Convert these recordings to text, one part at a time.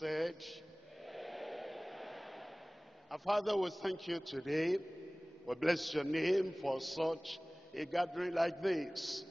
said, Our Father, we thank you today. We bless your name for such a gathering like this.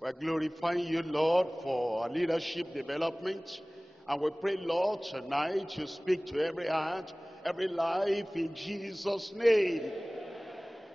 We're glorifying you, Lord, for our leadership development. And we pray, Lord, tonight you speak to every heart, every life in Jesus' name.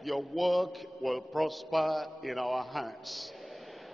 Your work will prosper in our hands.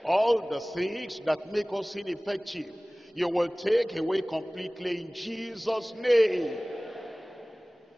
All the things that make us ineffective, you will take away completely in Jesus' name.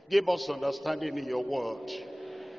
Give us understanding in your word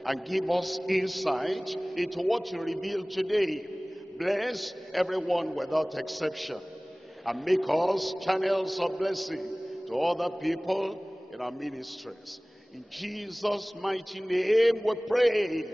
and give us insight into what you reveal today. Bless everyone without exception and make us channels of blessing to other people in our ministries. In Jesus' mighty name we pray.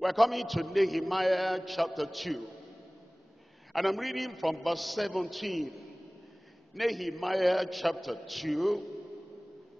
We're coming to Nehemiah chapter 2. And I'm reading from verse 17. Nehemiah chapter 2,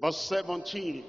verse 17.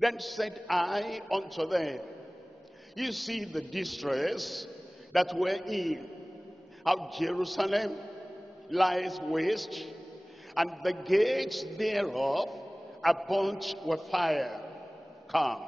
Then said I unto them, You see the distress that we're in, how Jerusalem lies waste, and the gates thereof are burnt with fire. Come,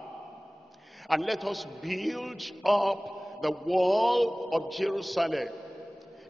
and let us build up the wall of Jerusalem,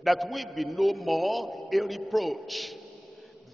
that we be no more a reproach.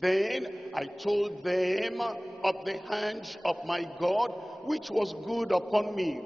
Then I told them of the hand of my God, which was good upon me,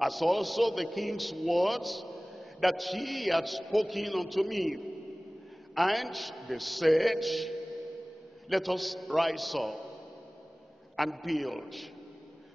as also the king's words that he had spoken unto me. And they said, let us rise up and build.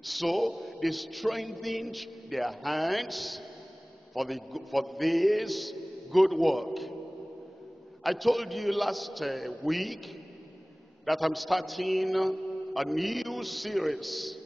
So they strengthened their hands for, the, for this good work. I told you last uh, week that I'm starting a new series.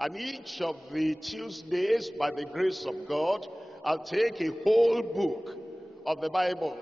And each of the Tuesdays, by the grace of God, I'll take a whole book of the Bible.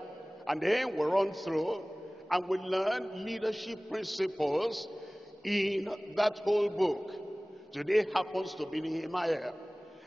And then we'll run through and we'll learn leadership principles in that whole book. Today happens to be Nehemiah.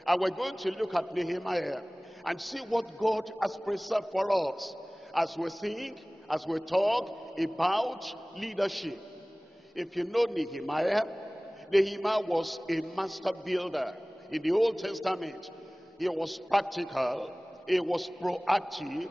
And we're going to look at Nehemiah and see what God has preserved for us as we think, as we talk about leadership. If you know Nehemiah, Nehemiah was a master builder. In the Old Testament, he was practical, he was proactive,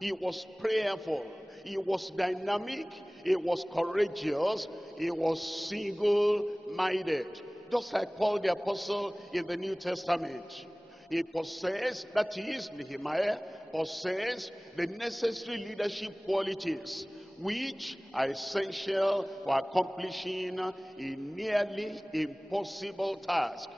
he was prayerful, he was dynamic, he was courageous, he was single-minded. Just like Paul the Apostle in the New Testament. He possessed, that is, Nehemiah, possessed the necessary leadership qualities which are essential for accomplishing a nearly impossible task.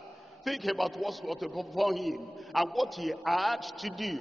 Think about what's before him and what he had to do.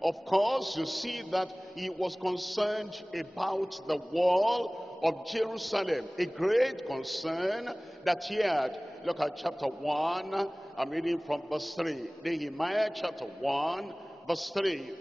Of course, you see that he was concerned about the wall of Jerusalem, a great concern that he had. Look at chapter 1, I'm reading from verse 3. Nehemiah chapter 1, verse 3.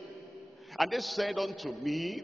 And they said unto me,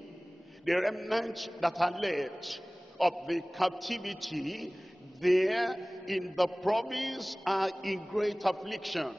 the remnant that are left of the captivity there in the province are in great affliction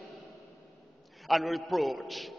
and reproach.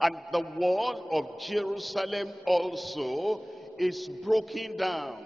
And the wall of Jerusalem also is broken down.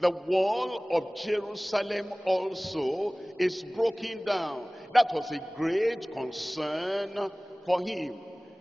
The wall of Jerusalem also is broken down. That was a great concern for him.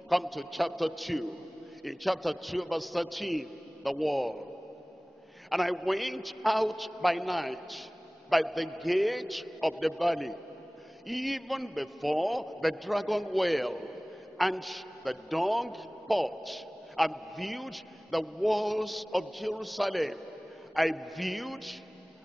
Come to chapter 2. In chapter 2 verse 13, the wall. And I went out by night by the gate of the valley, even before the dragon well and the dung port, and viewed the walls of Jerusalem. I viewed,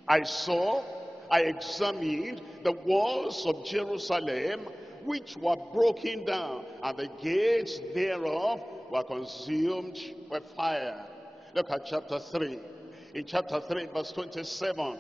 I saw, I examined the walls of Jerusalem, which were broken down, and the gates thereof were consumed with fire. Look at chapter 3. In chapter 3, verse 27,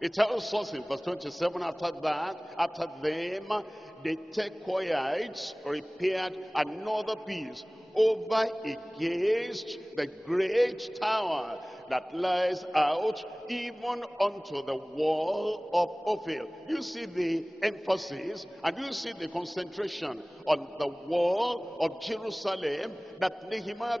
it tells us in verse 27, after that, after them, the Tekoites repaired another piece over against the great tower that lies out even unto the wall of Ophel. You see the emphasis and you see the concentration on the wall of Jerusalem that Nehemiah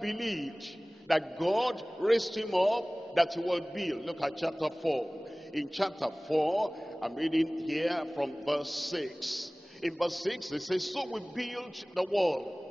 believed that God raised him up that he will build. Look at chapter 4. In chapter 4, I'm reading here from verse 6. In verse 6, it says, So we built the wall.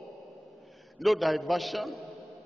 No diversion,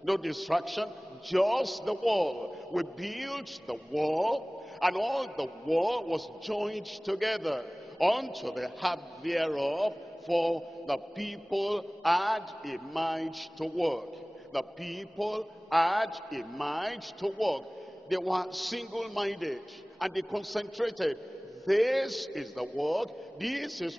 no distraction, just the wall. We built the wall, and all the wall was joined together unto the half thereof, for the people had a mind to work. The people had a mind to work. They were single-minded and they concentrated. This is the work. This is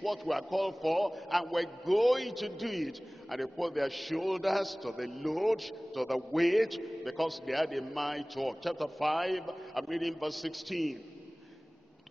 what we are called for and we're going to do it. And they put their shoulders to the load, to the weight, because they had a mind to work. Chapter 5, I'm reading verse 16.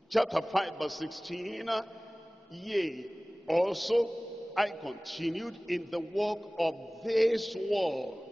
Chapter 5, verse 16. Yea, also I continued in the work of this wall.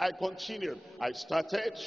I continued. I started,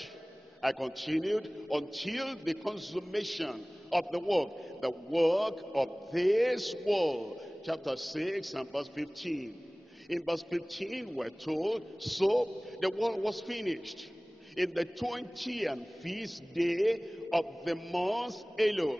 I continued until the consummation of the work. The work of this wall. Chapter 6 and verse 15. In verse 15 we're told, so the wall was finished. In the 20 and fifth day of the month Elul,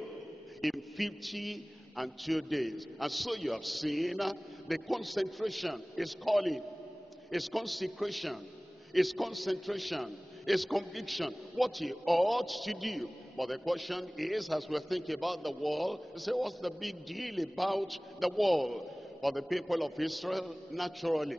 in 50 and two days. And so you have seen uh, the concentration is calling, is consecration, is concentration, is conviction, what he ought to do. But the question is, as we're thinking about the wall, say, what's the big deal about the wall? For the people of Israel, naturally.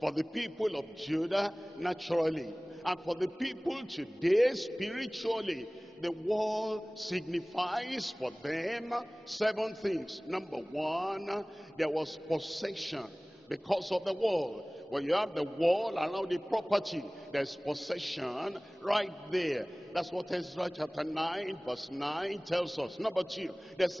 For the people of Judah, naturally. And for the people today, spiritually the wall signifies for them seven things. Number one, there was possession because of the wall. When you have the wall around the property, there's possession right there. That's what Ezra chapter 9 verse 9 tells us. Number two, there's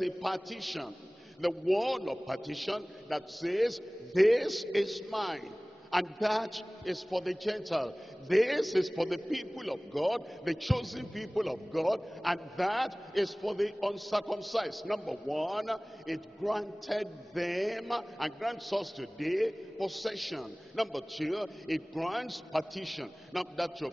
a partition. The wall of partition that says, this is mine and that is for the Gentile. This is for the people of God, the chosen people of God, and that is for the uncircumcised. Number one, it granted them and grants us today possession. Number two, it grants partition. Now that you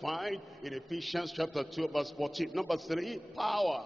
find in Ephesians chapter 2 verse 14. Number three, power.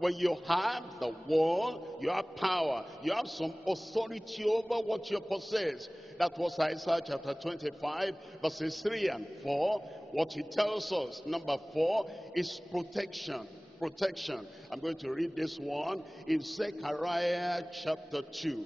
When you have the wall, you have power. You have some authority over what you possess. That was Isaiah chapter 25, verses 3 and 4. What he tells us, number 4, is protection. Protection. I'm going to read this one in Zechariah chapter 2.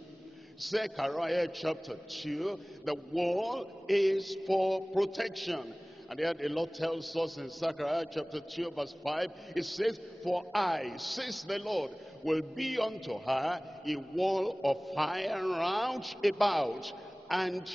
Zechariah chapter 2, the wall is for protection. And yet the Lord tells us in Zechariah chapter 2 verse 5, it says, For I, says the Lord, will be unto her a wall of fire round about, and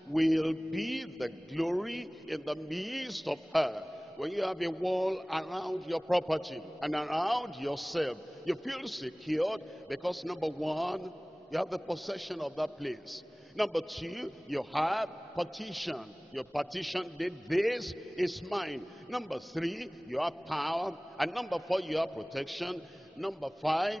will be the glory in the midst of her. When you have a wall around your property and around yourself, you feel secured because number one, you have the possession of that place. Number two, you have partition. Your partition did this is mine. Number three, you have power. And number four, you have protection. Number five,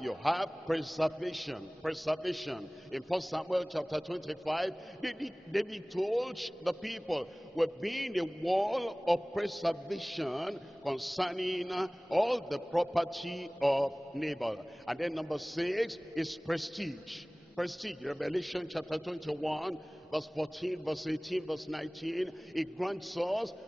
you have preservation. Preservation. In First Samuel chapter 25, David, David told the people, we're being a wall of preservation concerning all the property of Nabal. And then number six is prestige. Prestige. Revelation chapter 21, verse 14, verse 18, verse 19. It grants us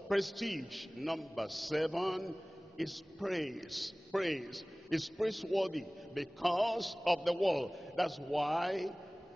prestige. Number seven is praise. Praise is praiseworthy because of the wall. That's why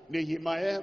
Nehemiah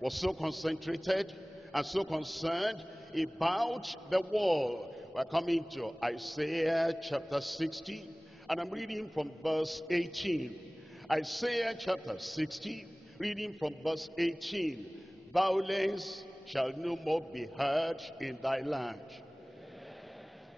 was so concentrated and so concerned about the wall. We're coming to Isaiah chapter 60, and I'm reading from verse 18. Isaiah chapter 60, reading from verse 18. Violence shall no more be heard in thy land.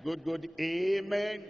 Good, good, amen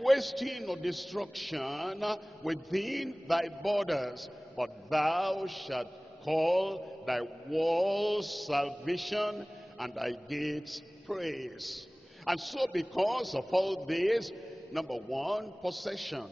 wasting or destruction within thy borders, but thou shalt call thy walls salvation and thy gates praise. And so because of all this, number one, possession.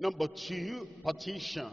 Number two, partition.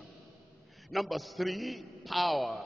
Number three, power.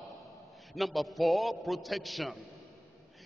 Number four, protection.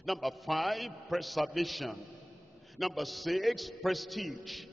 Number five, preservation. Number six, prestige.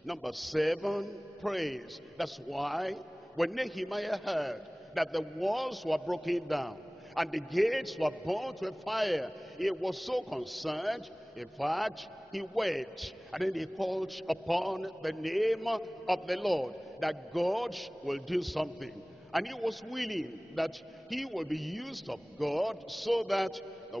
Number seven, praise. That's why when Nehemiah heard that the walls were broken down and the gates were burned with fire, he was so concerned. In fact, he wept and then he called upon the name of the Lord that God will do something. And he was willing that he will be used of God so that the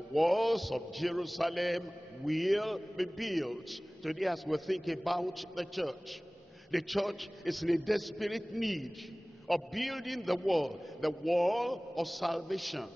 walls of Jerusalem will be built. Today as we think about the church, the church is in a desperate need of building the wall, the wall of salvation.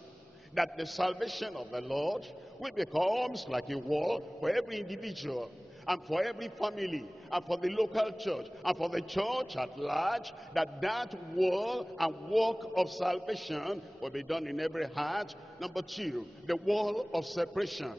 That the salvation of the Lord will becomes like a wall for every individual and for every family and for the local church and for the church at large that that wall and work of salvation will be done in every heart. Number two the wall of separation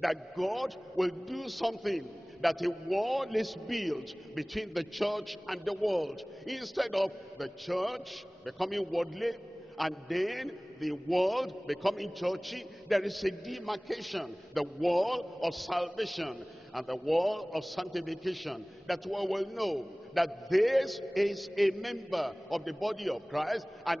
that god will do something that a wall is built between the church and the world. Instead of the church becoming worldly and then the world becoming churchy there is a demarcation the wall of salvation and the wall of sanctification. That we will know that this is a member of the body of Christ and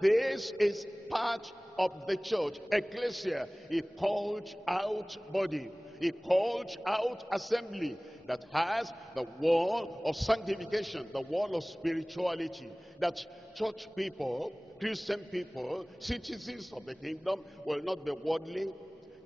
this is part of the church. Ecclesia a called out body a called out assembly that has the wall of sanctification the wall of spirituality. That church people Christian people, citizens of the kingdom, will not be worldly,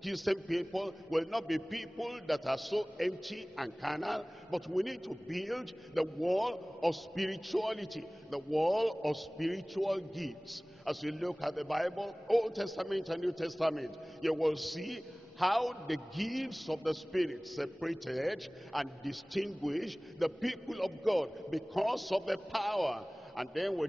Christian people will not be people that are so empty and carnal, but we need to build the wall of spirituality, the wall of spiritual gifts. As we look at the Bible, Old Testament and New Testament, you will see how the gifts of the Spirit separated and distinguished the people of God because of the power and then we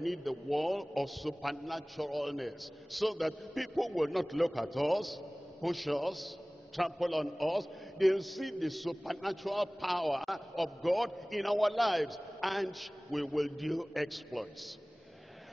need the wall of supernaturalness so that people will not look at us push us, trample on us. They'll see the supernatural power of God in our lives and we will do exploits.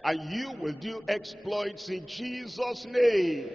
And you will do exploits in Jesus' name.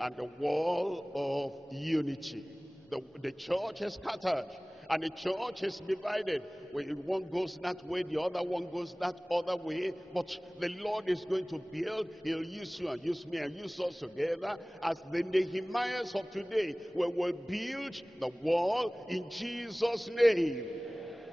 And the wall of unity. The, the church is scattered and the church is divided. One goes that way, the other one goes that other way. But the Lord is going to build. He'll use you and use me and use us together as the Nehemiahs of today. We will build the wall in Jesus' name.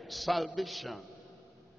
Salvation,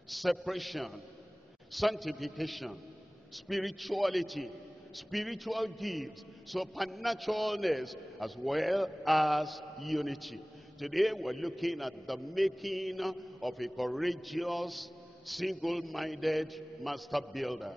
separation, sanctification, spirituality, spiritual gifts, supernaturalness, as well as unity. Today we're looking at the making of a courageous, single-minded master builder.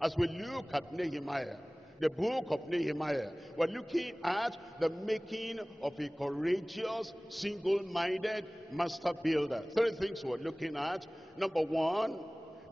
As we look at Nehemiah, the book of Nehemiah, we're looking at the making of a courageous, single-minded master builder. Three things we're looking at. Number one,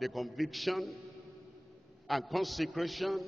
the conviction and consecration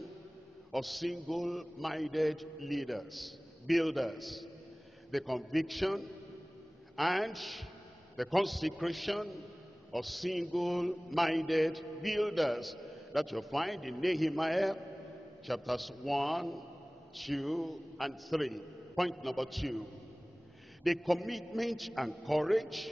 of single-minded leaders, builders. The conviction and the consecration of single-minded builders that you find in Nehemiah chapters 1, 2, and 3. Point number 2. The commitment and courage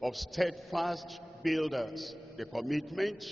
of steadfast builders. The commitment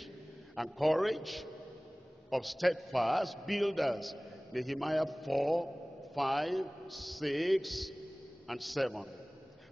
and courage of steadfast builders. Nehemiah 4, 5, 6, and 7.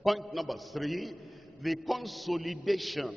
Point number three, the consolidation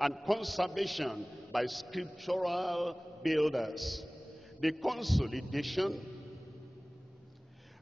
and conservation by scriptural builders. The consolidation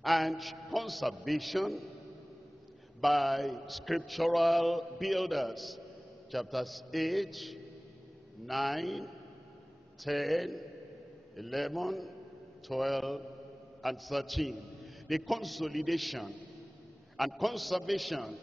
and conservation by scriptural builders. Chapters 8, 9, 10, 11, 12, and 13. The consolidation and conservation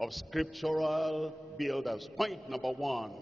of scriptural builders. Point number one,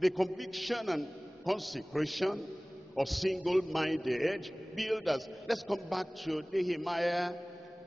the conviction and consecration of single-minded builders. Let's come back to Nehemiah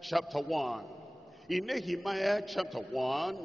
chapter 1. In Nehemiah chapter 1,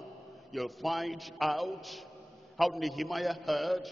you'll find out how Nehemiah heard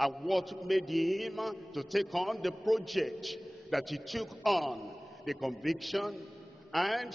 and what made him to take on the project that he took on, the conviction and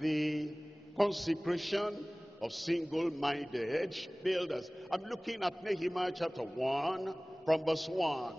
the consecration of single-minded builders. I'm looking at Nehemiah chapter 1 from verse 1.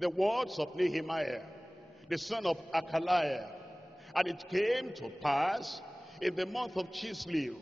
The words of Nehemiah, the son of Hachaliah. And it came to pass in the month of Chislev,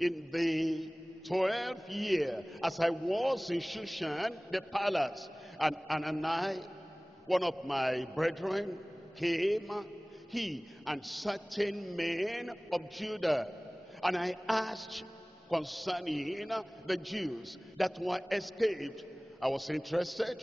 in the twelfth year, as I was in Shushan, the palace, and Anani, one of my brethren, came, he and certain men of Judah. And I asked concerning the Jews that were escaped. I was interested.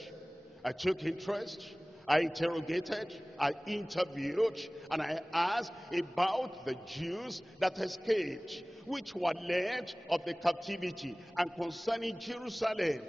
I took interest. I interrogated, I interviewed, and I asked about the Jews that escaped, which were led of the captivity, and concerning Jerusalem.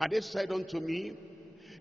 And they said unto me,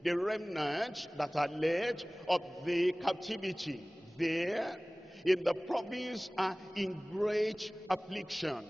the remnant that are led of the captivity there in the province are in great affliction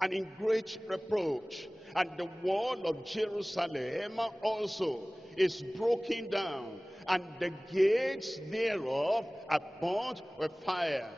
and in great reproach. And the wall of Jerusalem also is broken down, and the gates thereof are burnt with fire.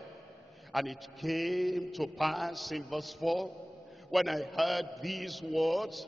And it came to pass in verse 4, when I heard these words,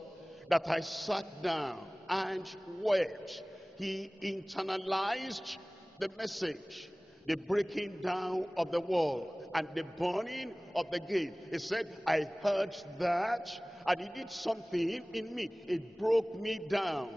that I sat down and wept. He internalized the message, the breaking down of the wall and the burning of the gate. He said, I heard that and it did something in me. It broke me down.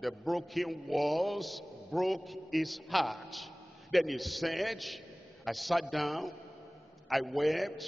The broken walls broke his heart. Then he said, I sat down, I wept,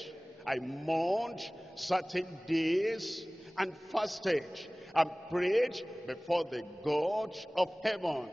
I mourned certain days and fasted and prayed before the God of heaven.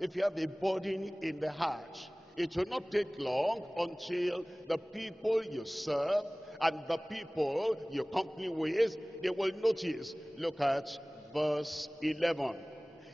If you have a burden in the heart, it will not take long until the people you serve and the people you company with, they will notice. Look at verse 11.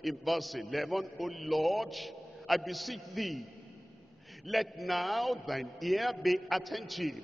In verse 11, O Lord, I beseech thee, let now thine ear be attentive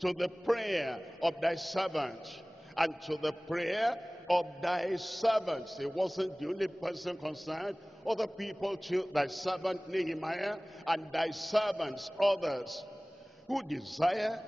to the prayer of thy servant and to the prayer of thy servants. He wasn't the only person concerned. Other people too, thy servant Nehemiah and thy servants, others, who desire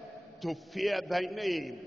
to fear thy name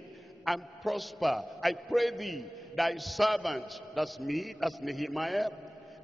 and prosper. I pray thee, thy servant, that's me, that's Nehemiah,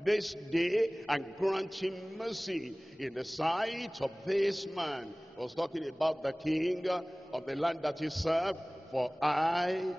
this day and grant him mercy in the sight of this man. I was talking about the king of the land that he served, for I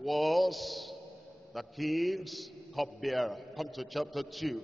was the king's cupbearer. Come to chapter 2.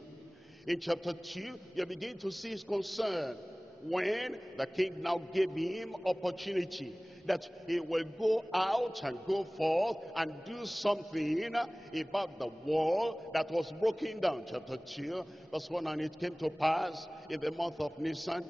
In chapter 2, you begin to see his concern when the king now gave him opportunity that he will go out and go forth and do something about the wall that was broken down. Chapter 2, verse 1, and it came to pass in the month of Nisan,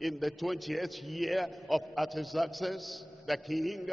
in the 20th year of Artaxerxes, the king,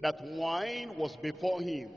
that wine was before him.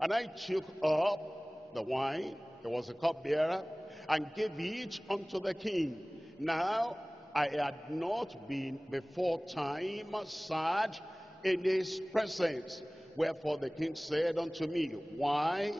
And I took up the wine, there was a cupbearer, and gave each unto the king. Now I had not been before time sad in his presence. Wherefore the king said unto me, Why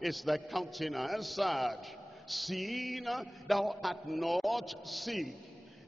is thy countenance sad? Seeing thou art not sick.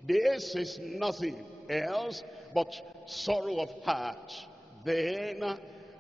This is nothing else but sorrow of heart. Then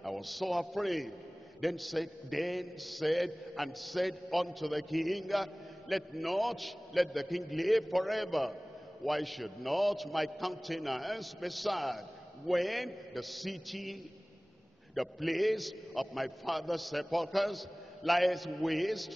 I was so afraid. Then said, then said and said unto the king, Let not let the king live forever. Why should not my countenance be sad when the city, the place of my father's sepulchres lies waste,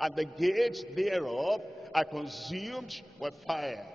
and the gates thereof are consumed with fire?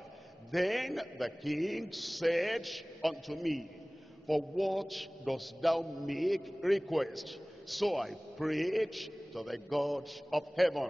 Then the king said unto me, For what dost thou make request? So I prayed to the God of heaven.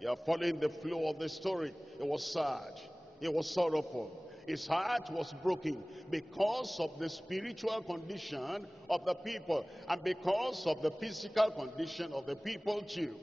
You are following the flow of the story. It was sad. He was sorrowful. His heart was broken because of the spiritual condition of the people and because of the physical condition of the people too.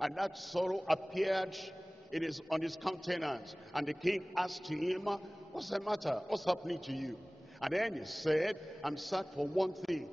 And that sorrow appeared in his, on his countenance. And the king asked him, what's the matter? What's happening to you? And then he said, I'm sad for one thing.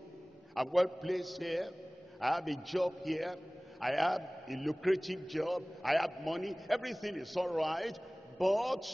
I'm well placed here. I have a job here. I have a lucrative job. I have money. Everything is all right. But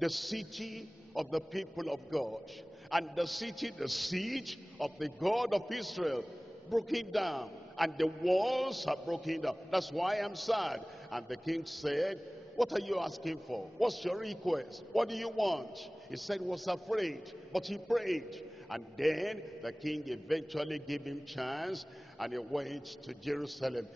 the city of the people of God And the city, the siege of the God of Israel, broken down. And the walls are broken down. That's why I'm sad. And the king said, what are you asking for? What's your request? What do you want? He said he was afraid, but he prayed. And then the king eventually gave him chance and he went to Jerusalem.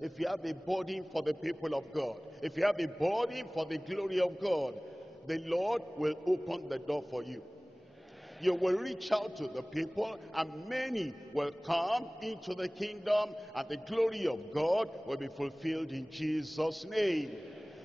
If you have a burden for the people of God, if you have a burden for the glory of God, the Lord will open the door for you. You will reach out to the people and many will come into the kingdom and the glory of God will be fulfilled in Jesus' name.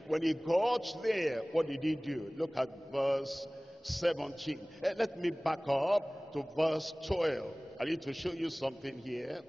When he got there, what did he do? Look at verse 17. Eh, let me back up to verse 12. I need to show you something here.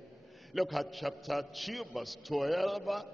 Look at chapter 2, verse 12.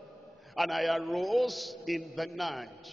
And I arose in the night,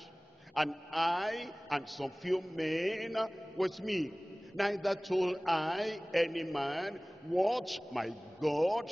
and I and some few men with me. Neither told I any man what my God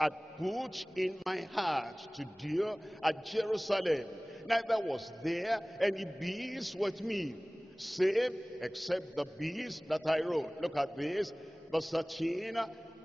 had put in my heart to do at Jerusalem. Neither was there any beast with me, save except the beast that I rode. Look at this, verse 13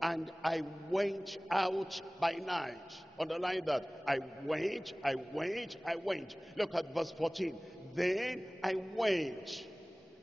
and I went out by night. Underline that. I went, I went, I went. Look at verse 14. Then I went.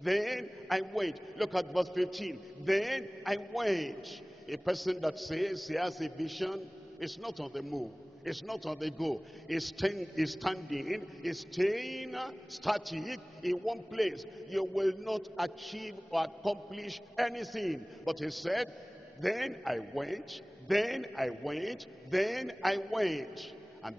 Then I went. Look at verse 15. Then I went. A person that says he has a vision is not on the move. It's not on the go. It's, stand, it's standing, it's uh, staying static in one place. You will not achieve or accomplish anything. But he said, then I went, then I went, then I went. And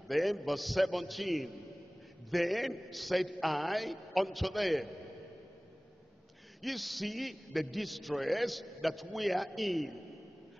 then verse 17, then said I unto them, you see the distress that we are in,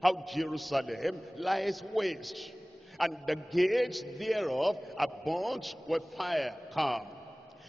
how Jerusalem lies waste, and the gates thereof are burnt with fire. Come,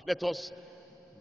let us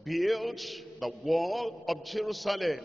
build the wall of Jerusalem,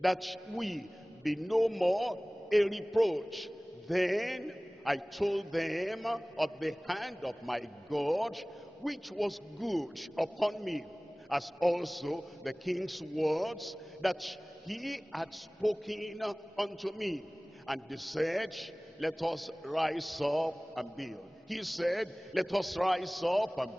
that we be no more a reproach. Then I told them of the hand of my God, which was good upon me, as also the king's words that he had spoken unto me. And they said, let us rise up and build. He said, let us rise up and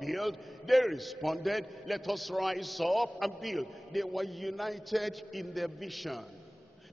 build. They responded, let us rise up and build. They were united in their vision.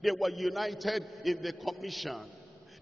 They were united in the commission.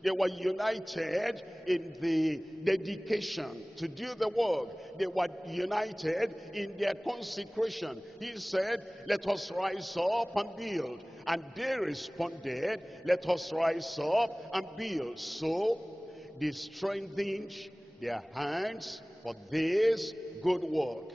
They were united in the dedication to do the work. They were united in their consecration. He said, let us rise up and build. And they responded, let us rise up and build. So they strengthened their hands for this good work.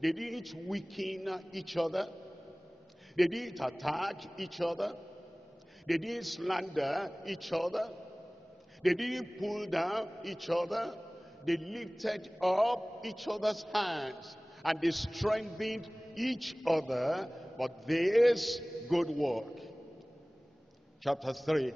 They didn't weaken each other. They didn't attack each other. They didn't slander each other. They didn't pull down each other. They lifted up each other's hands and they strengthened each other But this good work. Chapter 3,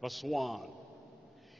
verse 1.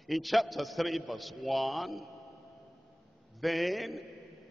In chapter 3, verse 1, then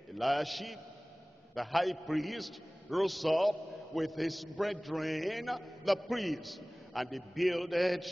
Eliashib, the high priest, rose up with his brethren, the priests, and they builded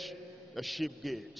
the sheep gate.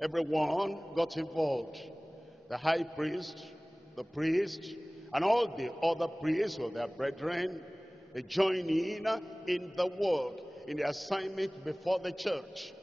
Everyone got involved. The high priest, the priest, and all the other priests or their brethren, they join in uh, in the work, in the assignment before the church,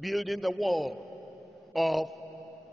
building the wall of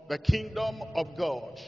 the kingdom of God,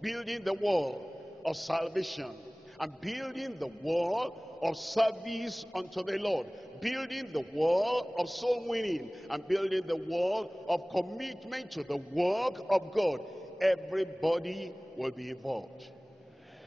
building the wall of salvation, and building the wall of service unto the Lord, building the wall of soul winning and building the wall of commitment to the work of God. Everybody will be involved.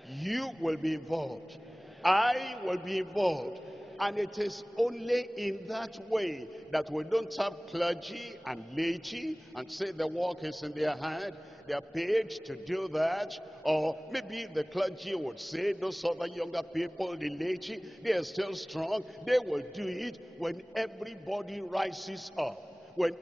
You will be involved. I will be involved. And it is only in that way that we don't have clergy and laity and say the work is in their hand they are paid to do that. Or maybe the clergy would say, those other younger people, the laity, they are still strong. They will do it when everybody rises up. when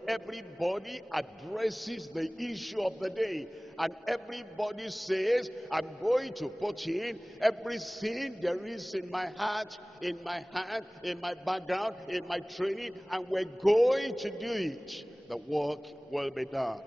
everybody addresses the issue of the day and everybody says, I'm going to put in everything there is in my heart, in my hand, in my background, in my training, and we're going to do it. The work will be done.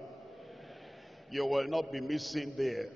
You will not be missing there.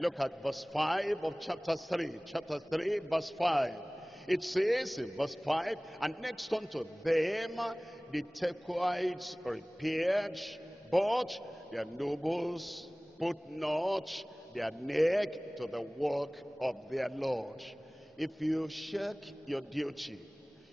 Look at verse 5 of chapter 3. Chapter 3, verse 5. It says in verse 5, And next unto them the Tekoites repaired, but their nobles put not their neck to the work of their Lord. If you shirk your duty,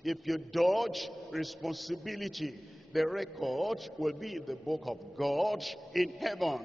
if you dodge responsibility, the record will be in the book of God in heaven.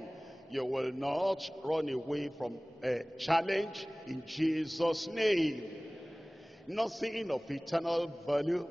You will not run away from a challenge in Jesus' name. Nothing of eternal value,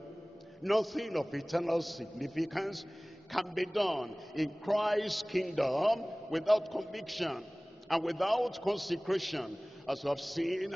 nothing of eternal significance can be done in Christ's kingdom without conviction and without consecration. As we have seen,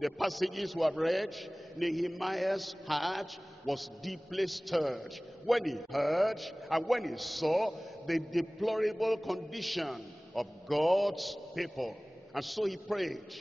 the passages we have read, Nehemiah's heart was deeply stirred when he heard and when he saw the deplorable condition of God's people. And so he prayed,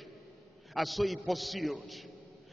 and so he pursued,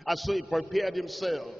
and so he prepared himself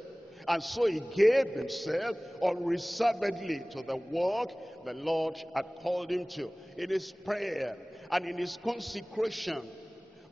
and so he gave himself unreservedly to the work the Lord had called him to. In his prayer and in his consecration,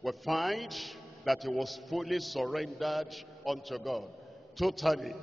we find that he was fully surrendered unto God. Totally,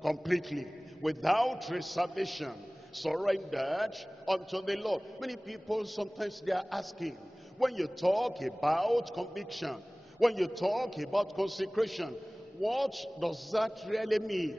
completely, without reservation, surrendered unto the Lord. Many people, sometimes they are asking, when you talk about conviction, when you talk about consecration, what does that really mean?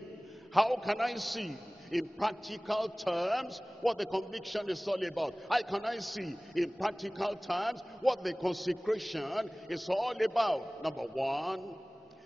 How can I see in practical terms what the conviction is all about? How can I see in practical terms what the consecration is all about? Number one,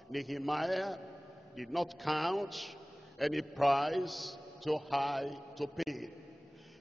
Nehemiah did not count any price too high to pay.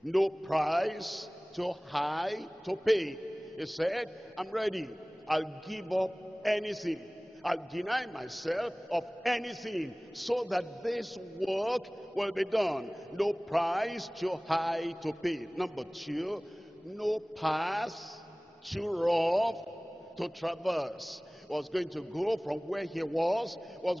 No price too high to pay. He said, I'm ready. I'll give up anything I'll deny myself of anything so that this work will be done. No price too high to pay. Number two, no path too rough to traverse. Was going to go from where he was, was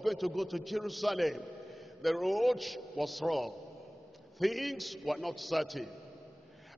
going to go to Jerusalem. The road was rough. Things were not certain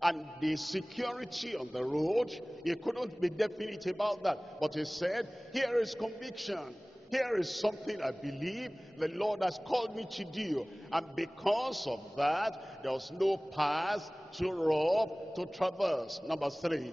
and the security on the road, he couldn't be definite about that. But he said, here is conviction. Here is something I believe the Lord has called me to do. And because of that, there was no path too rough to traverse. Number three,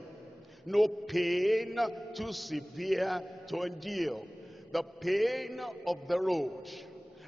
no pain too severe to endure. The pain of the road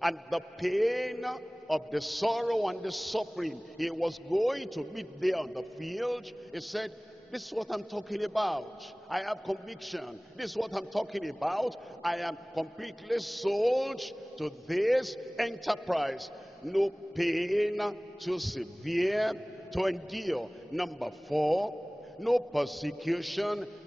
and the pain of the sorrow and the suffering he was going to meet there on the field, he said, this is what I'm talking about. I have conviction. This is what I'm talking about. I am completely sold to this enterprise. No pain too severe to endure. Number four, no persecution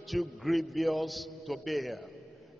too grievous to bear.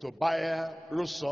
To Tobiah rose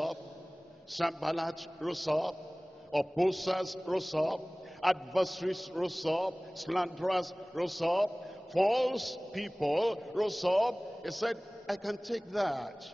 up, Sanballat rose up, Opposers rose up, adversaries rose up, slanderers rose up, false people rose up. He said, I can take that.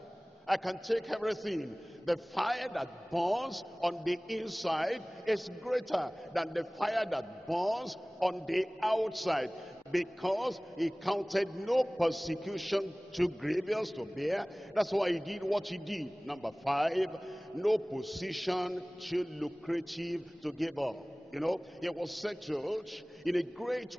I can take everything. The fire that burns on the inside is greater than the fire that burns on the outside because he counted no persecution too grievous to bear. That's why he did what he did. Number five, no position too lucrative to give up. You know, he was settled in a great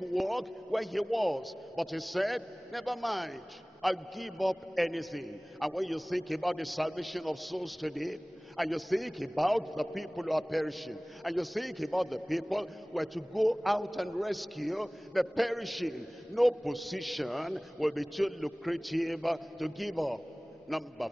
work where he was. But he said, never mind, I'll give up anything. And when you think about the salvation of souls today, and you think about the people who are perishing, and you think about the people who are to go out and rescue the perishing, no position will be too lucrative to give up. Number,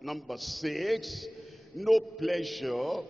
number six, no pleasure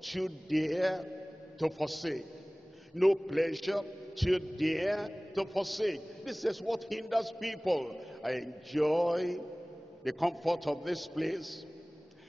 too dear to forsake. No pleasure too dear to forsake. This is what hinders people. I enjoy the comfort of this place.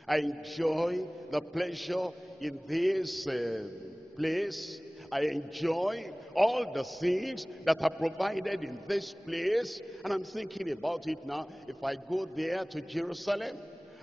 I enjoy the pleasure in this uh, place. I enjoy all the things that are provided in this place. And I'm thinking about it now. If I go there to Jerusalem,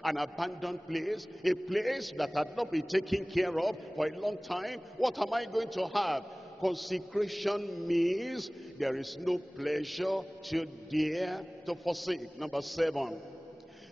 an abandoned place, a place that had not been taken care of for a long time, what am I going to have? Consecration means there is no pleasure to dare to forsake. Number seven,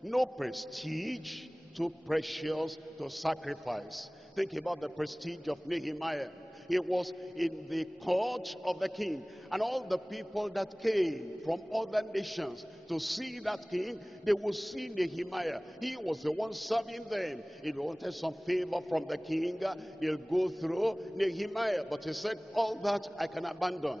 no prestige too precious to sacrifice. Think about the prestige of Nehemiah. He was in the court of the king. And all the people that came from other nations to see that king, they would see Nehemiah. He was the one serving them. If they wanted some favor from the king, they'll go through Nehemiah. But he said, all that I can abandon.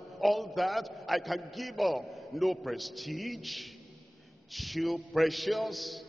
All that I can give up. No prestige, too precious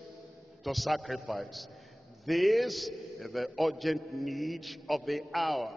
to sacrifice. This is the urgent need of the hour.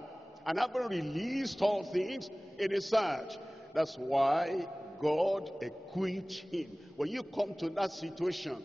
And having released all things, it is such. That's why God equipped him. When you come to that situation,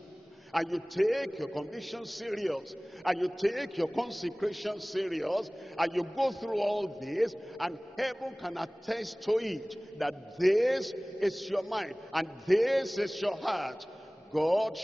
and you take your conviction serious, and you take your consecration serious, and you go through all this, and heaven can attest to it, that this is your mind, and this is your heart. God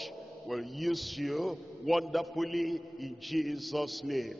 will use you wonderfully in Jesus' name.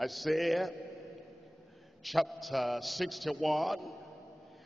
Isaiah chapter 61.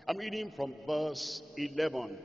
I'm reading from verse 11.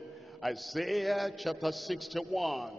Isaiah chapter 61.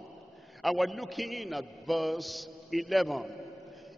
And we're looking at verse 11.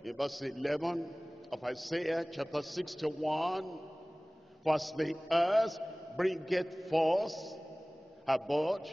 In verse 11 of Isaiah chapter 61, First the earth bringeth forth her bud,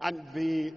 and the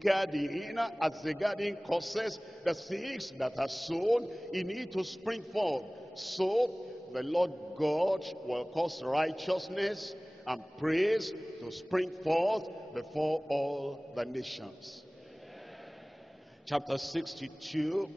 garden, as the garden causes the seeds that are sown in it to spring forth. So the Lord God will cause righteousness and praise to spring forth before all the nations. Chapter 62,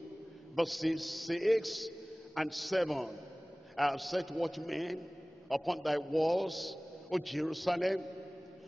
verses 6 and 7. I have set watchmen upon thy walls, O Jerusalem,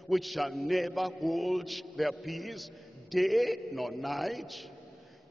which shall never hold their peace, day nor night.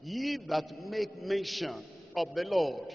Ye that make mention of the Lord,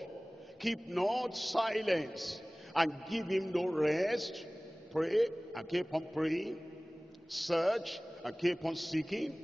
keep not silence, and give him no rest. Pray and keep on praying. Search and keep on seeking.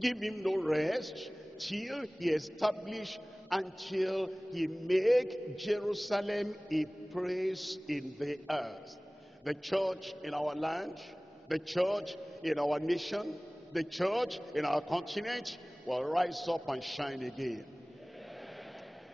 Give him no rest till he establish until he make Jerusalem a praise in the earth. The church in our land, the church in our nation, the church in our continent will rise up and shine again.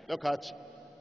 Look at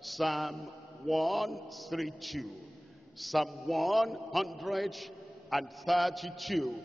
Psalm 132. Psalm 132.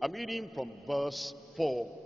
I'm reading from verse 4.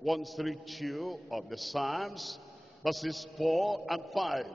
132 of the Psalms, verses 4 and 5.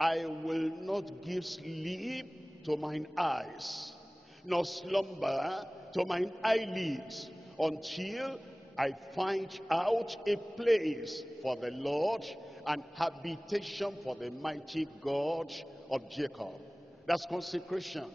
I will not give sleep to mine eyes, nor slumber to mine eyelids, until I find out a place for the Lord and habitation for the mighty God of Jacob. That's consecration.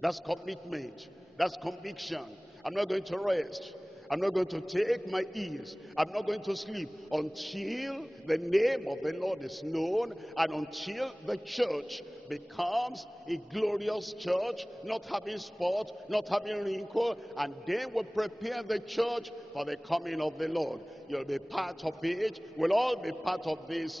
That's commitment. That's conviction. I'm not going to rest. I'm not going to take my ease. I'm not going to sleep until the name of the Lord is known and until the church becomes a glorious church, not having spot, not having wrinkle, and then we prepare the church for the coming of the Lord. You'll be part of it. We'll all be part of this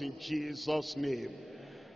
in Jesus' name.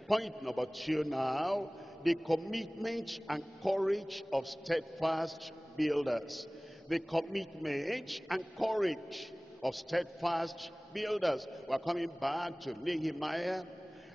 Point number two now, the commitment and courage of steadfast builders the commitment and courage of steadfast builders. We're coming back to Nehemiah,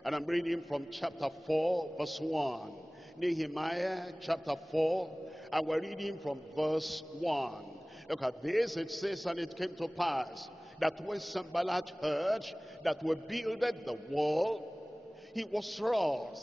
and I'm reading from chapter 4, verse 1. Nehemiah chapter 4, and we're reading from verse 1. Look at this, it says, and it came to pass that when Sanballat heard that we builded the wall, he was wroth,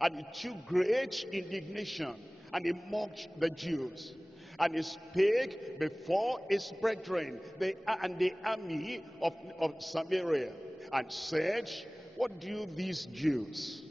and he took great indignation, and he mocked the Jews and he spake before his brethren the, and the army of, of Samaria and said, What do these Jews?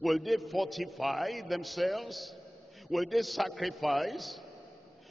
Will they fortify themselves? Will they sacrifice?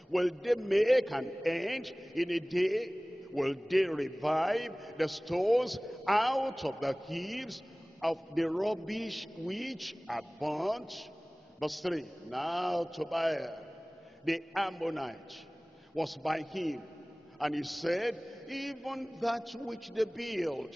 Will they make an end in a day? Will they revive the stones out of the heaps of the rubbish which are burnt? Verse 3, Now Tobiah, the Ammonite, was by him, and he said, Even that which they build,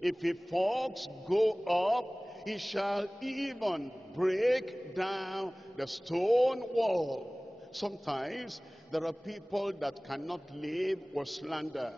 if a fox go up, he shall even break down the stone wall. Sometimes there are people that cannot live with slander,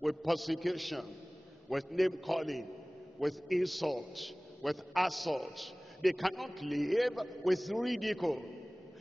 with persecution, with name calling, with insult, with assault. They cannot live with ridicule.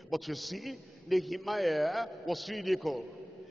But you see, Nehemiah was ridicule.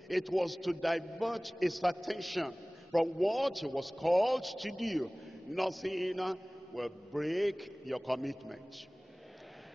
It was to divert his attention from what he was called to do. Nothing will break your commitment.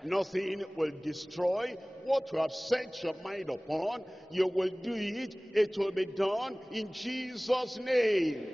Nothing will destroy what you have set your mind upon. You will do it. It will be done in Jesus' name.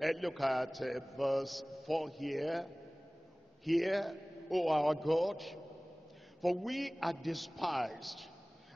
And look at uh, verse 4 here. Here, O our God, for we are despised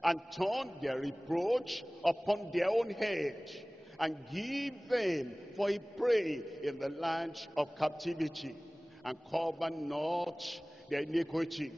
and turn their reproach upon their own head and give them for a prey in the land of captivity. And cover not their iniquity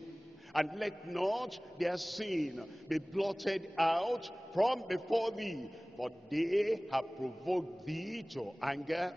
and let not their sin be blotted out from before thee for they have provoked thee to anger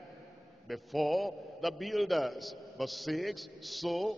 before the builders. Verse 6 so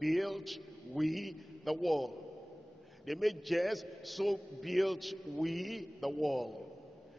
built we the wall they made jest, so built we the wall.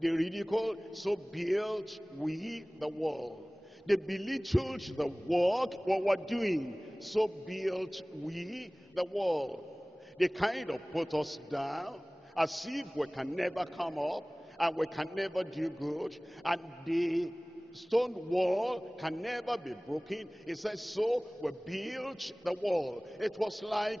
They ridiculed, so built we the wall. They belittled the work what we're doing, so built we the wall. They kind of put us down as if we can never come up and we can never do good. And they stone wall can never be broken. It says, so we built the wall. It was like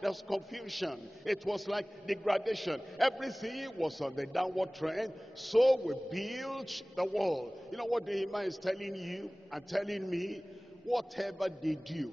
there was confusion. It was like degradation. Everything was on the downward trend. So we built the wall. You know what Nehemiah is telling you and telling me? Whatever they do,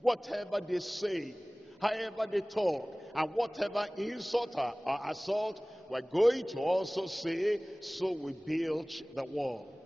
whatever they say, however they talk, and whatever insult or, or assault, we're going to also say, so we built the wall.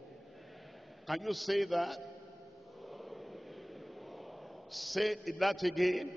Can you say that? Say that again.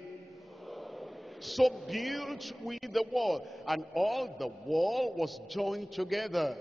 So built we the wall, and all the wall was joined together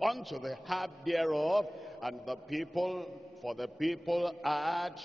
unto the half thereof, and the people, for the people had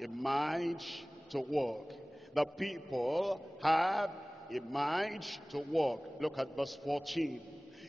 a mind to work. The people have a mind to work. Look at verse 14.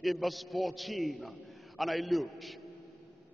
In verse 14, and I looked,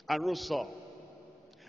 and Russell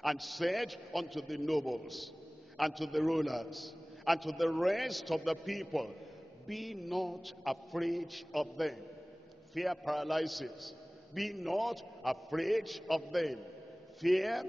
and said unto the nobles and to the rulers and to the rest of the people, Be not afraid of them. Fear paralyzes. Be not afraid of them. Fear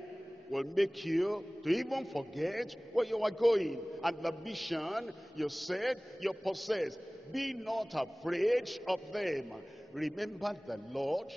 will make you to even forget where you are going. And the vision you said you possess. Be not afraid of them. Remember the Lord.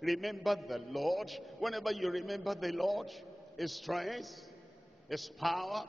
Remember the Lord. Whenever you remember the Lord, his strength, his power,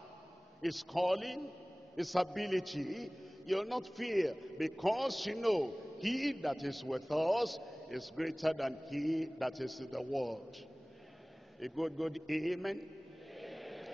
his calling, his ability, you'll not fear because you know he that is with us is greater than he that is in the world. A good, good amen.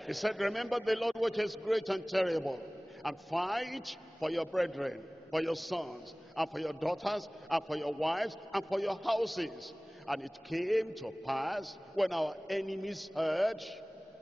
He said, remember the Lord which is great and terrible and fight for your brethren, for your sons, and for your daughters, and for your wives, and for your houses and it came to pass when our enemies heard,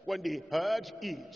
when they heard it,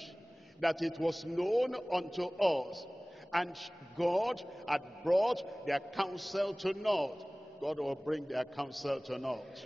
that it was known unto us. And God had brought their counsel to naught. God will bring their counsel to naught.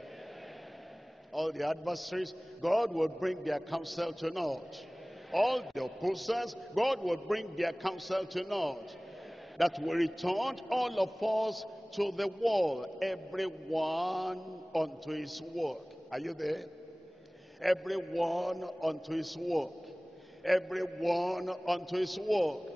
All the adversaries, God will bring their counsel to naught. All the opposers, God will bring their counsel to naught. That will return all of us to the wall, everyone unto his work. Are you there? Everyone unto his work. Everyone unto his work.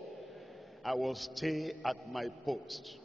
I will stay at my post.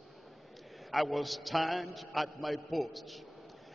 I will stand at my post.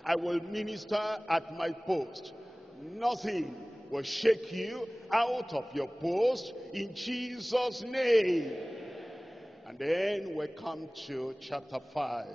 I will minister at my post. Nothing will shake you out of your post in Jesus' name. And then we come to chapter 5.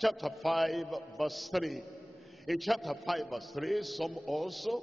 Chapter 5, verse 3. In chapter 5, verse 3, some also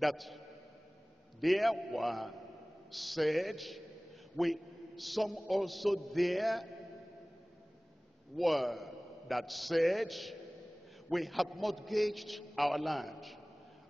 that there were said, we some also there were that said, we have mortgaged our land,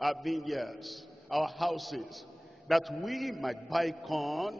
our vineyards, our houses, that we might buy corn,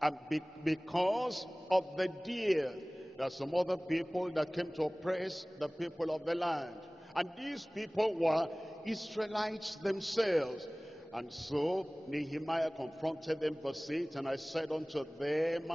and be, because of the deal, there are some other people that came to oppress the people of the land. And these people were Israelites themselves. And so Nehemiah confronted them, verse 8, and I said unto them,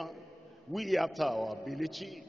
We after our ability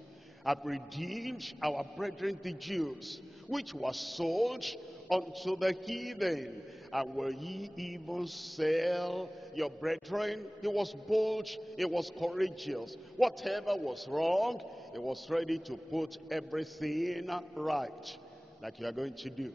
have redeemed our brethren the Jews, which were sold unto the heathen. And will ye even sell your brethren? He was bold, he was courageous. Whatever was wrong, he was ready to put everything right, like you are going to do.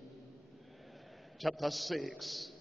Chapter 6,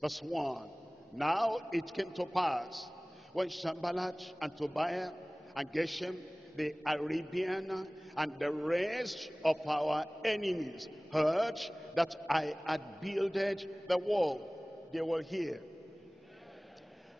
verse 1. Now it came to pass when Sanballat and Tobiah and Geshem, the Arabian, and the rest of our enemies heard that I had builded the wall. They will hear.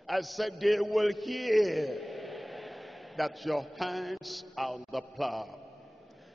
I said they will hear that your hands are on the plow.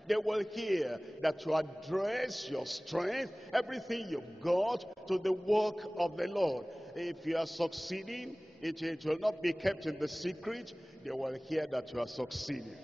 They will hear that you address your strength, everything you've got to the work of the Lord. If you are succeeding, it, it will not be kept in the secret. They will hear that you are succeeding.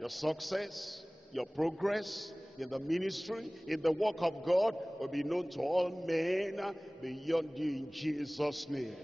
Your success, your progress in the ministry, in the work of God will be known to all men beyond you in Jesus' name.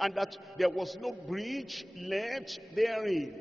And that there was no breach left therein.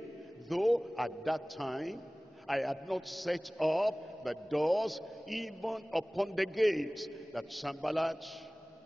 Though at that time I had not set up the doors even upon the gates that Sanballat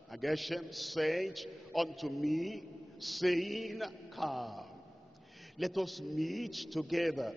and Geshem said unto me, saying, Come, let us meet together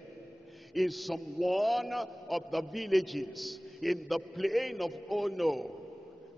in some one of the villages in the plain of Ono,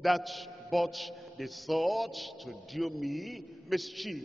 that but they thought to do me mischief.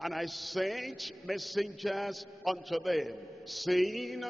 And I sent messengers unto them, saying,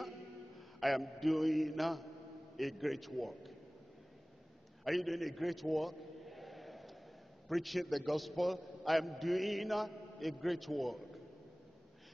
I am doing a great work. Are you doing a great work? Preaching the gospel. I am doing a great work.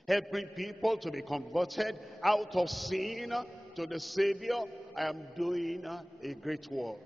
Helping people to be converted out of sin to the Savior. I am doing a great work.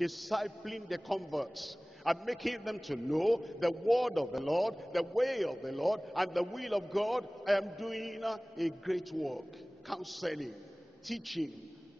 Discipling the converts and making them to know the word of the Lord, the way of the Lord, and the will of God. I am doing a great work. Counseling, teaching,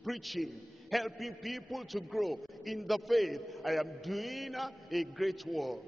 preaching, helping people to grow in the faith. I am doing a great work.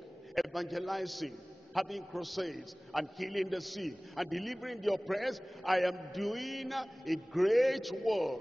Evangelizing, having crusades, and healing the sick, and delivering the oppressed. I am doing a great work.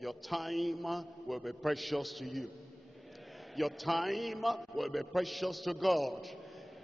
Your time uh, will be precious to you. Your time uh, will be precious to God.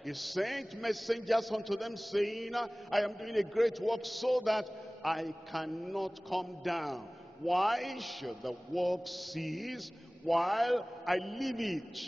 He sent messengers unto them saying, I am doing a great work so that I cannot come down. Why should the work cease while I leave it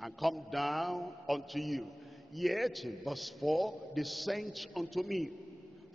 and come down unto you? Yet in verse 4, they sent unto me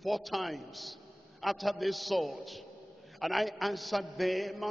four times after this sort. And I answered them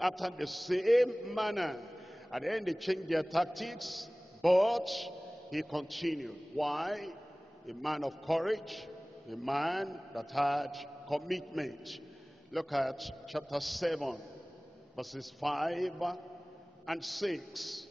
after the same manner. And then they changed their tactics, but he continued. Why? A man of courage, a man that had commitment. Look at chapter 7, verses 5 and 6.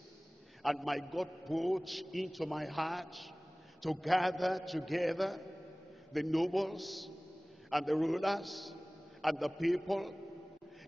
And my God put into my heart to gather together the nobles and the rulers and the people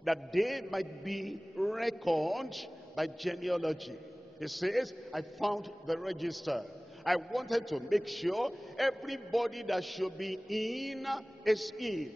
that they might be reckoned by genealogy. He says, I found the register. I wanted to make sure everybody that should be in is in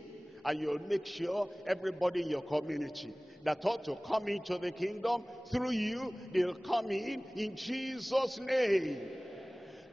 and you'll make sure everybody in your community that ought to come into the kingdom through you, they'll come in in Jesus' name.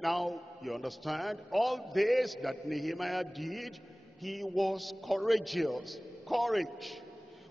Now, you understand, all this that Nehemiah did, he was courageous. Courage.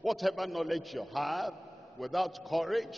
Whatever knowledge you have, without courage,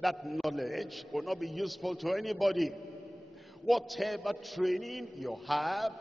that knowledge will not be useful to anybody. Whatever training you have,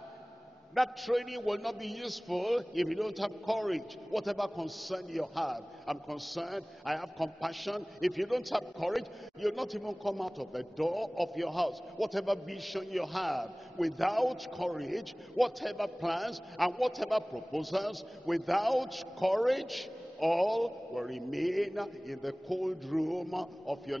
That training will not be useful if you don't have courage. Whatever concern you have, I'm concerned, I have compassion. If you don't have courage, you'll not even come out of the door of your house. Whatever vision you have, without courage, whatever plans and whatever proposals, without courage, all will remain in the cold room of your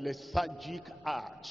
lethargic heart.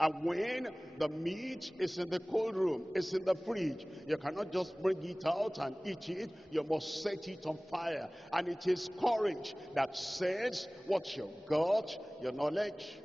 And when the meat is in the cold room, it's in the fridge, you cannot just bring it out and eat it. You must set it on fire. And it is courage that says what you've got, your knowledge,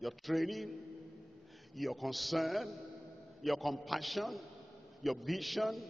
your training, your concern, your compassion, your vision,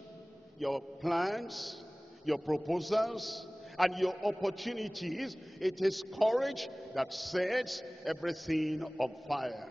your plans, your proposals, and your opportunities. It is courage that sets everything on fire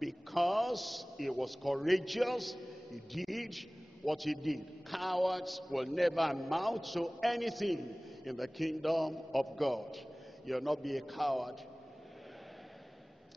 because he was courageous, he did what he did. Cowards will never amount to anything in the kingdom of God. You'll not be a coward.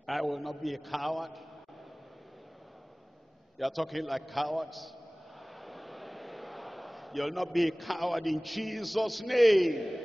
I will not be a coward. You're talking like cowards. You'll not be a coward in Jesus' name.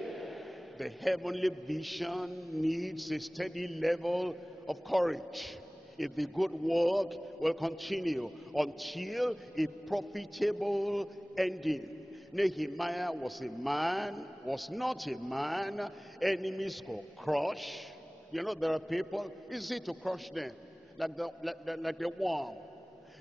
The heavenly vision needs a steady level of courage if the good work will continue until a profitable ending. Nehemiah was a man, was not a man enemies could crush. You know, there are people, easy to crush them, like the, like the, like the worm,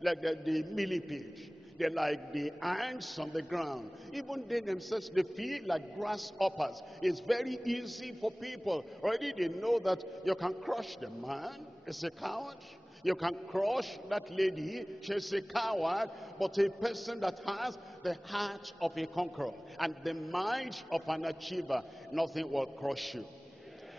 like the, the millipede. They're like the ants on the ground. Even they themselves, they feel like grasshoppers. It's very easy for people. Already they know that you can crush the man. It's a coward. You can crush that lady. She's a coward. But a person that has the heart of a conqueror and the mind of an achiever, nothing will crush you.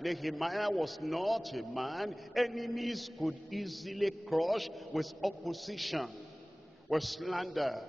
Nehemiah was not a man enemies could easily crush with opposition with slander,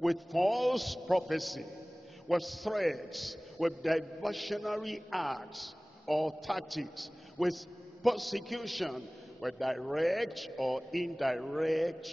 with false prophecy, with threats, with diversionary acts or tactics, with persecution, with direct or indirect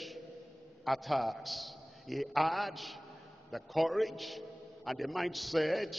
attacks. He had the courage and the mindset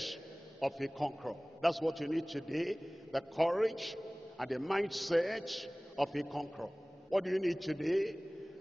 of a conqueror. That's what you need today, the courage and the mindset of a conqueror. What do you need today?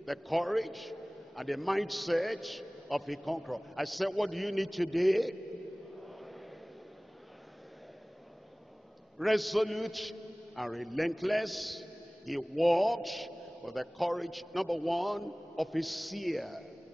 The courage and the mindset of a conqueror. I said, what do you need today? Resolute and relentless. He walked with the courage, number one, of a seer.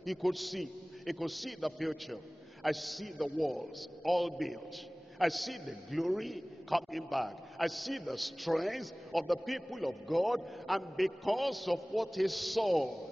He could see. He could see the future. I see the walls all built. I see the glory coming back. I see the strength of the people of God. And because of what he saw,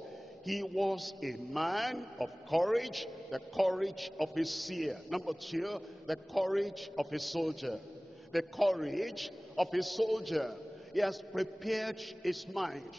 he was a man of courage, the courage of a seer. Number two, the courage of a soldier. The courage of a soldier. He has prepared his mind.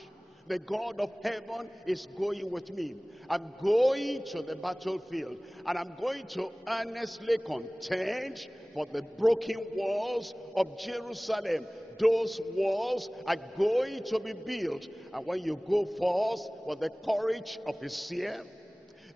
The God of heaven is going with me. I'm going to the battlefield and I'm going to earnestly contend for the broken walls of Jerusalem those walls are going to be built. And when you go forth with the courage of a seer,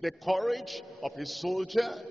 the courage of a soldier,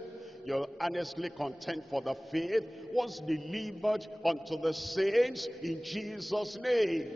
you'll honestly contend for the faith was delivered unto the saints in Jesus' name.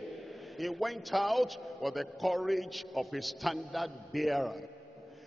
He went out with the courage of a standard bearer.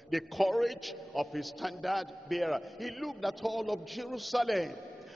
The courage of a standard bearer. He looked at all of Jerusalem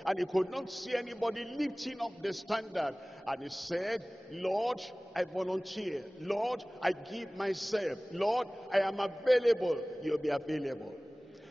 and he could not see anybody lifting up the standard. And he said, Lord, I volunteer. Lord, I give myself. Lord, I am available. You'll be available.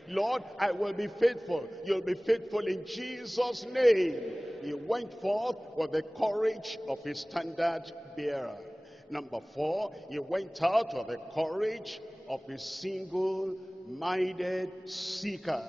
Lord, I will be faithful. You'll be faithful in Jesus' name. He went forth with the courage of his standard bearer. Number four, he went out with the courage of a single-minded seeker.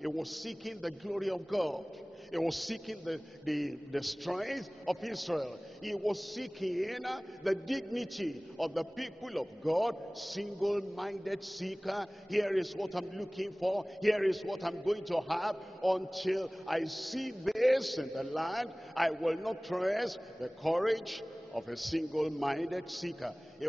He was seeking the glory of God. He was seeking the, the, the strength of Israel. He was seeking the dignity of the people of God. Single-minded seeker. Here is what I'm looking for. Here is what I'm going to have. Until I see this in the land, I will not trust the courage of a single-minded seeker. He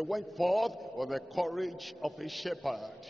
went forth with the courage of a shepherd.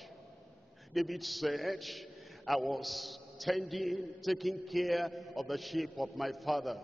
David said, I was tending, taking care of the sheep of my father.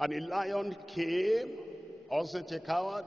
And a lion came, wasn't a coward.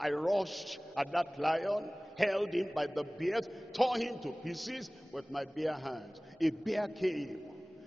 I rushed at that lion, held him by the beard, tore him to pieces with my bare hands. A bear came.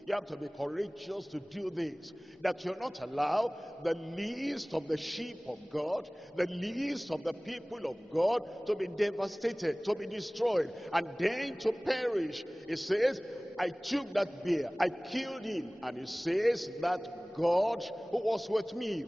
You have to be courageous to do this. That you're not allow the least of the sheep of God, the least of the people of God to be devastated, to be destroyed, and then to perish. It says, I took that bear, I killed him. And he says that God who was with me,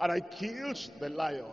and I killed the lion,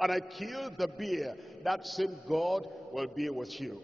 and I killed the bear, that same God will be with you.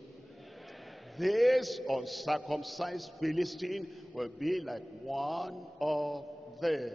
This uncircumcised Philistine will be like one of them.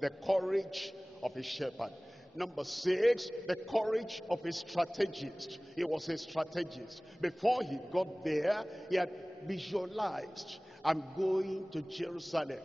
The courage of a shepherd. Number six, the courage of a strategist. He was a strategist. Before he got there, he had visualized, I'm going to Jerusalem.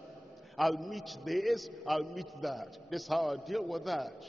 I'll meet this, I'll meet that. This is how I deal with that.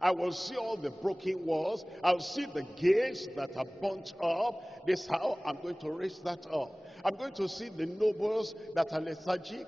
I will see all the broken walls. I'll see the gates that are burnt up. This how I'm going to raise that up. I'm going to see the nobles that are lethargic,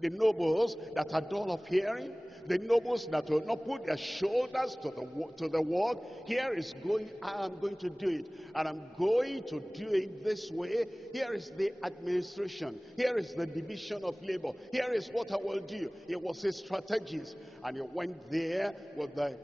the nobles that are dull of hearing, the nobles that will not put their shoulders to the, to the work. Here is going, I am going to do it. And I'm going to do it this way. Here is the administration. Here is the division of labor. Here is what I will do. It was a strategist. And he went there with the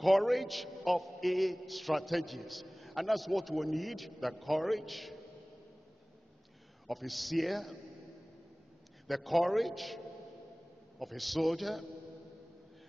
courage of a strategist. And that's what we need, the courage of a seer, the courage of a soldier,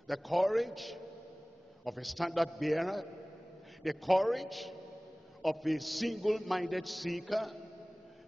the courage of a standard bearer, the courage of a single-minded seeker,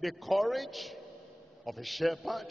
the courage of a shepherd,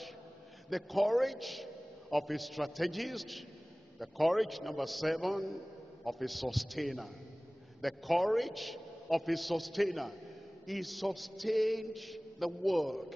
the courage of a strategist, the courage, number seven, of a sustainer. The courage of a sustainer. He sustained the work.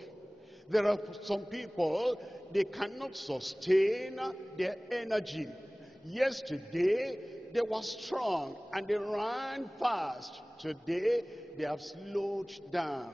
There are some people, they cannot sustain their energy. Yesterday, they were strong and they ran fast. Today, they have slowed down.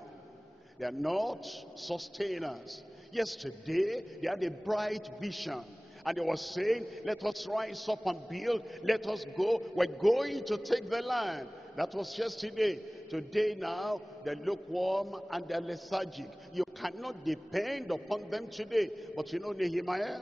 They are not sustainers. Yesterday, they had a bright vision. And they were saying, let us rise up and build. Let us go. We're going to take the land. That was yesterday. Today now, they're lukewarm and they're lethargic. You cannot depend upon them today. But you know Nehemiah?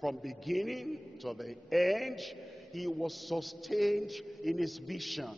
From beginning to the end, he was sustained in his vision.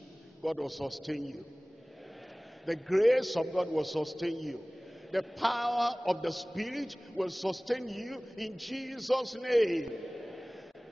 God will sustain you. The grace of God will sustain you. The power of the Spirit will sustain you in Jesus' name.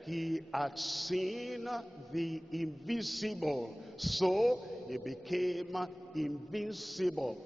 He had seen the invisible, so he became invincible.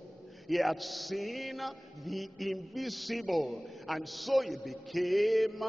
He had seen the invisible, and so he became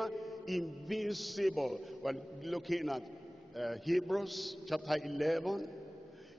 invincible. Well, looking at uh, Hebrews chapter 11,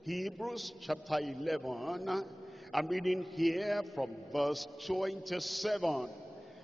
Hebrews chapter 11, I'm reading here from verse 27.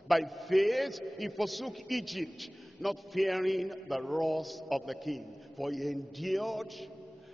By faith he forsook Egypt, not fearing the wrath of the king. For he endured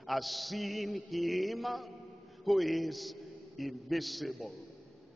as seeing him who is invisible.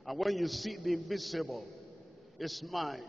And when you see the invisible, his might,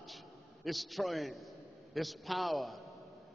his strength, his power,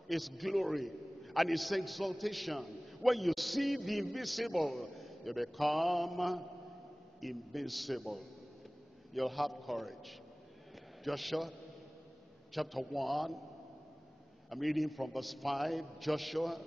his glory, and his exaltation. When you see the invisible, you become invincible. You'll have courage. Joshua chapter 1. I'm reading from verse 5. Joshua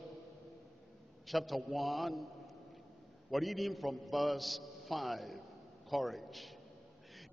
chapter 1. We're reading from verse 5. Courage.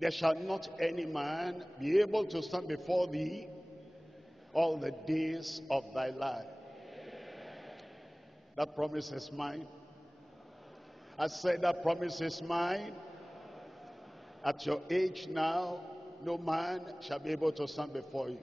There shall not any man be able to stand before thee all the days of thy life. That promise is mine. I said that promise is mine. At your age now, no man shall be able to stand before you.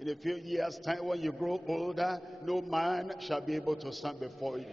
In a few years' time, when you grow older, no man shall be able to stand before you.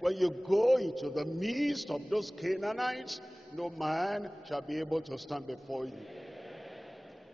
When you go into the midst of those Canaanites, no man shall be able to stand before you.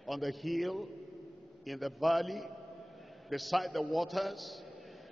On the hill, in the valley, beside the waters,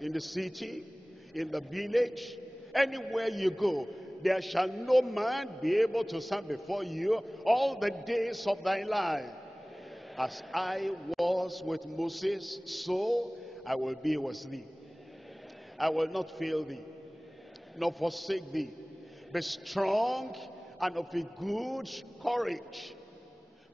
in the city, in the village, anywhere you go, there shall no man be able to stand before you all the days of thy life. As I was with Moses, so I will be with thee. I will not fail thee, nor forsake thee. Be strong and of a good courage.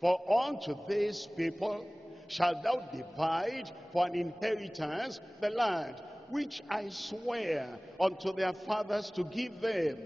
For unto these people shalt thou divide for an inheritance the land which I swear unto their fathers to give them.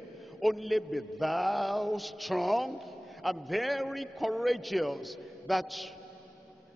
Only be thou strong and very courageous, that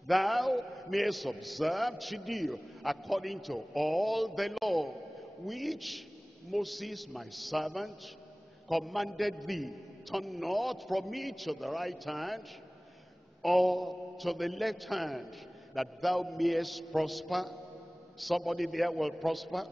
thou mayest observe to do according to all the law which Moses my servant commanded thee. Turn not from me to the right hand or to the left hand, that thou mayest prosper. Somebody there will prosper.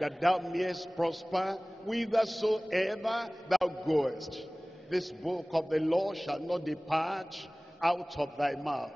That thou mayest prosper whithersoever thou goest. This book of the law shall not depart out of thy mouth.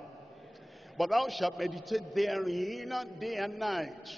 But thou shalt meditate therein day and night,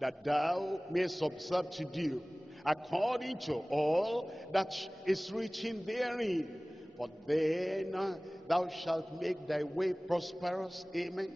that thou mayest observe to do according to all that is written therein. For then uh, thou shalt make thy way prosperous. Amen.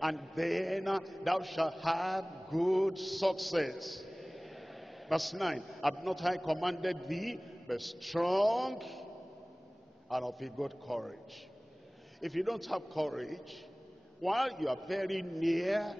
And then uh, thou shalt have good success. Verse 9, Have not I commanded thee, be strong and of a good courage. If you don't have courage, while you are very near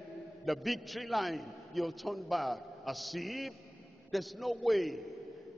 the victory line, you'll turn back as if there's no way.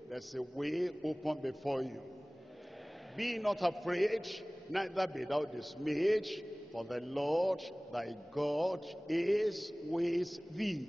There's a way open before you. Be not afraid, neither be thou dismayed, for the Lord thy God is with thee,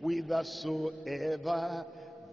whithersoever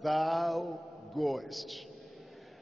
thou goest.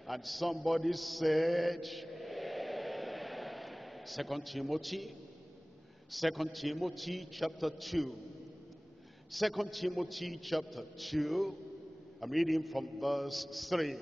And somebody said, Second Timothy, Second Timothy chapter 2. Second Timothy chapter 2, I'm reading from verse 3.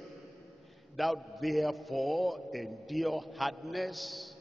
Thou therefore endure hardness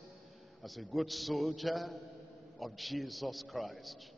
as a good soldier of Jesus Christ.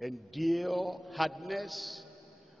Endure hardness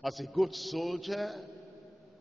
as a good soldier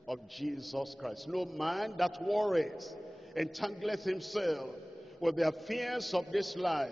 of Jesus Christ. No man that worries entangleth himself with the affairs of this life,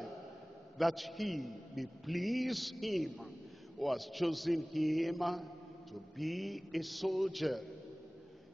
that he may please him who has chosen him to be a soldier.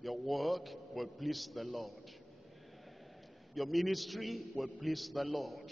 Your work will please the Lord. Your ministry will please the Lord.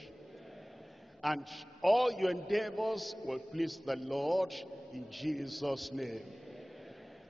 And all your endeavors will please the Lord in Jesus' name.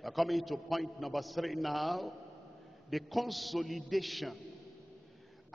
We're coming to point number three now. The consolidation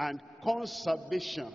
and conservation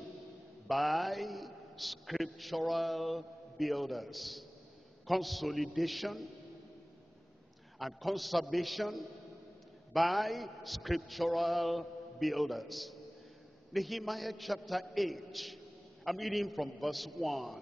by scriptural builders. Consolidation and conservation by scriptural builders. Nehemiah chapter 8, I'm reading from verse 1.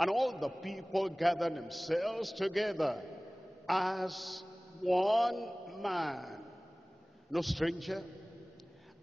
And all the people gathered themselves together as one man, no stranger,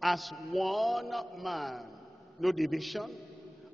as one man, no division,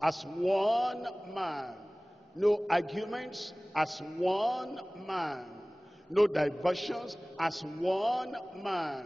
as one man, no arguments, as one man, no diversions, as one man,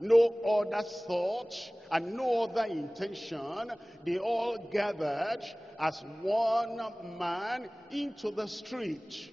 no other thought and no other intention. They all gathered as one man into the street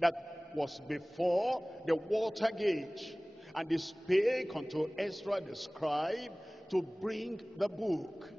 that was before the water gate. And they spake unto Ezra the scribe to bring the book.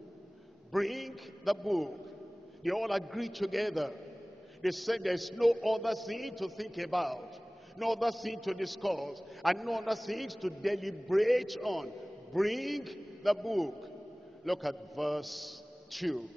Bring the book. They all agreed together. They said there's no other thing to think about, no other thing to discuss, and no other things to deliberate on. Bring the book. Look at verse 2.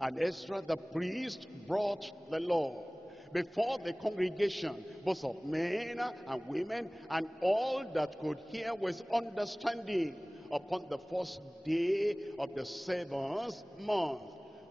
And Ezra the priest brought the law before the congregation, both of men and women, and all that could hear with understanding upon the first day of the seventh month.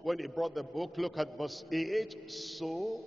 When he brought the book, look at verse 8. So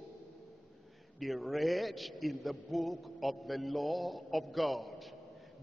they read in the book of the law of God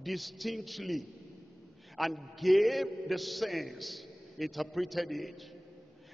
distinctly and gave the sense, interpreted it,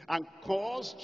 and caused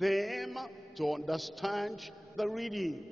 them to understand the reading.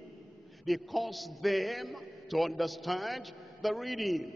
They caused them to understand the reading.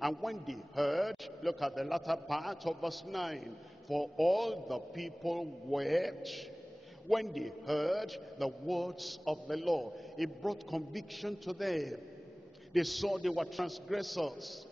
And when they heard, look at the latter part of verse 9, for all the people wept when they heard the words of the Lord. It brought conviction to them. They saw they were transgressors.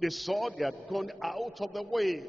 They saw they had gone out of the way.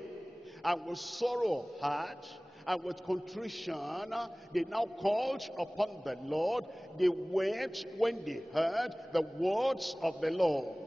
And with sorrow heart and with contrition, they now called upon the Lord. They wept when they heard the words of the Lord.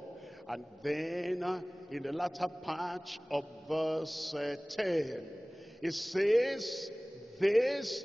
And then in the latter part of verse uh, 10, it says, This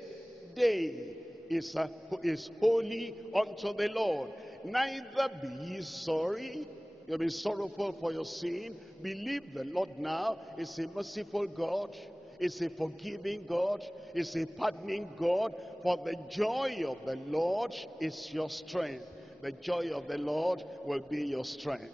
day is, uh, is holy unto the Lord. Neither be ye sorry. You'll be sorrowful for your sin. Believe the Lord now is a merciful God. Is a forgiving God. Is a pardoning God. For the joy of the Lord is your strength. The joy of the Lord will be your strength.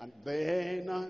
And then uh,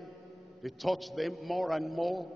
they taught them more and more.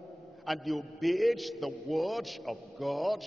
And they obeyed the word of God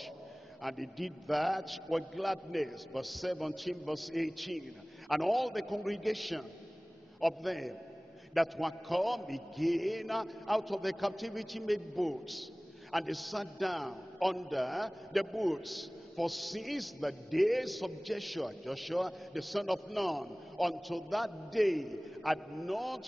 and they did that with gladness. Verse 17, verse 18. And all the congregation of them that were come again out of the captivity made booths. And they sat down under the booths. For since the days of Joshua, Joshua the son of Nun, until that day had not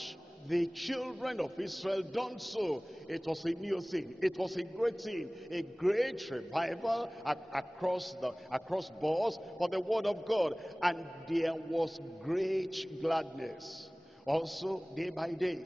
the children of Israel done so. It was a new thing. It was a great thing. A great revival across the across boards for the word of God. And there was great gladness. Also, day by day.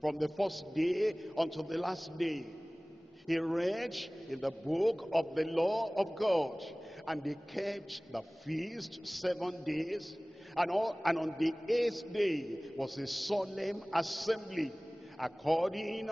From the first day until the last day. He read in the book of the law of God. And they kept the feast seven days and, all, and on the eighth day was a solemn assembly according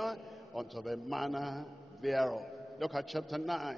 unto the manner thereof. Look at chapter 9.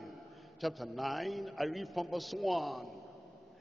Chapter 9, I read from verse 1.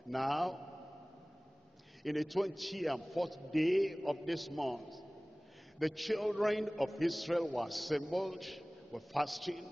Now, in the 24th day of this month, the children of Israel were assembled were fasting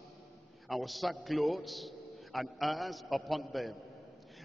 and were sackcloth and earth upon them.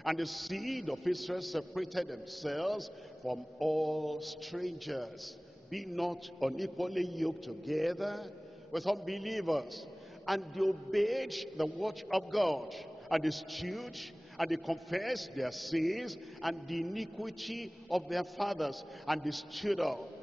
And the seed of Israel separated themselves from all strangers. Be not unequally yoked together with unbelievers. And they obeyed the word of God. And they stood and they confessed their sins and the iniquity of their fathers. And they stood up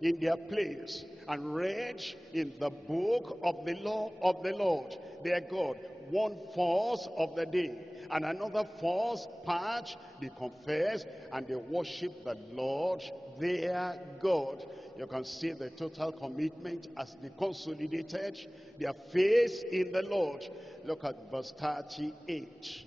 in their place and read in the book of the law of the Lord, their God, one fourth of the day and another false part, they confess and they worship the Lord their God. You can see the total commitment as they consolidated their faith in the Lord. Look at verse 38.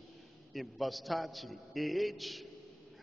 In verse 38,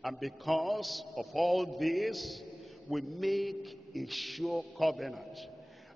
and because of all this, we make a sure covenant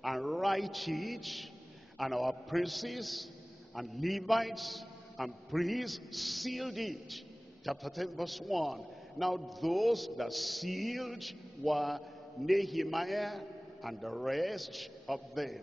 and write it, and our princes and Levites and priests sealed it. Chapter 10 verse 1. Now those that sealed were Nehemiah and the rest of them.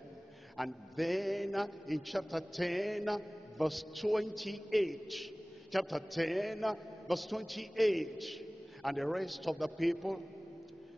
And then in chapter 10 verse 28. Chapter 10 verse 28. And the rest of the people,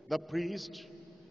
the priests,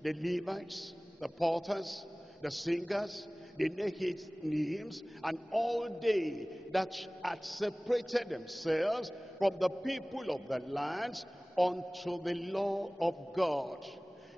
the Levites, the porters, the singers, the naked names and all they that had separated themselves from the people of the lands unto the law of God.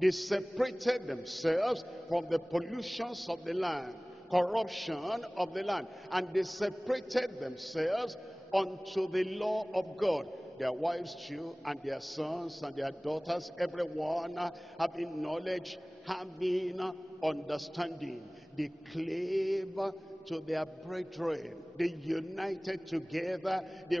They separated themselves from the pollutions of the land, corruption of the land, and they separated themselves unto the law of God their wives too, and their sons and their daughters, everyone having knowledge, having understanding. They clave to their brethren. They united together. They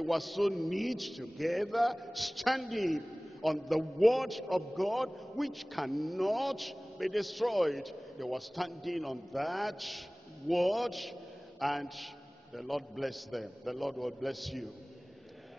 were so neat together, standing on the word of God, which cannot be destroyed. They were standing on that word, and the Lord bless them. The Lord will bless you.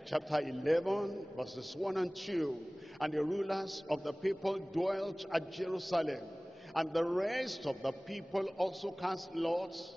Chapter 11, verses 1 and 2. And the rulers of the people dwelt at Jerusalem and the rest of the people also cast lots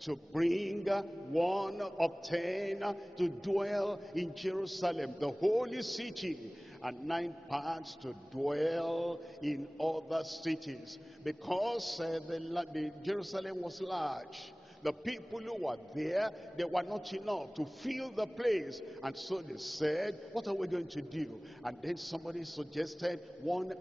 to bring one of ten to dwell in Jerusalem, the holy city, and nine parts to dwell in other cities. Because uh, the, the Jerusalem was large, the people who were there, they were not enough to fill the place. And so they said, what are we going to do? And then somebody suggested one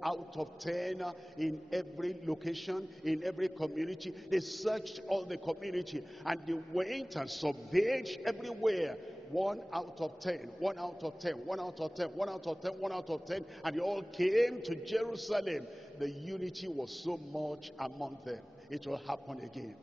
out of ten in every location, in every community. They searched all the community and they went and surveyed everywhere one out of ten, one out of ten, one out of ten, one out of ten, one out of ten, and they all came to Jerusalem. The unity was so much among them. It will happen again.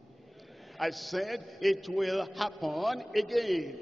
I said it will happen again.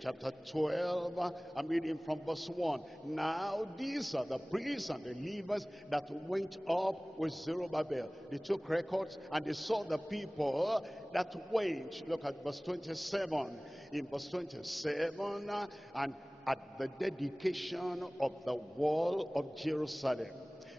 Chapter 12, I'm reading from verse 1. Now these are the priests and the Levites that went up with Zerubbabel. They took records and they saw the people that went. Look at verse 27. In verse 27, and at the dedication of the wall of Jerusalem,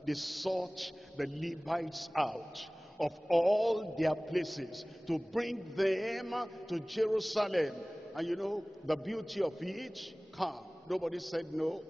they sought the Levites out of all their places to bring them to Jerusalem. And you know, the beauty of each, come. Nobody said no,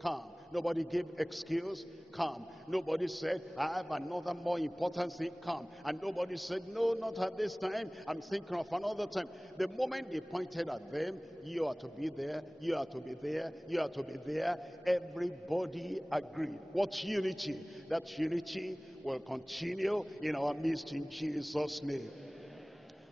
come. Nobody gave excuse, come. Nobody said, I have another more important thing, come. And nobody said, no, not at this time. I'm thinking of another time. The moment they pointed at them, you are to be there, you are to be there, you are to be there. Everybody agreed. What unity? That unity will continue in our midst in Jesus' name.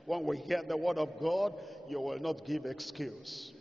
When we hear the word of God, you will not give excuse.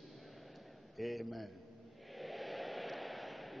Amen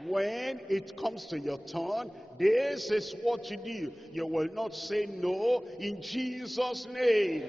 when it comes to your turn, this is what you do. You will not say no in Jesus' name.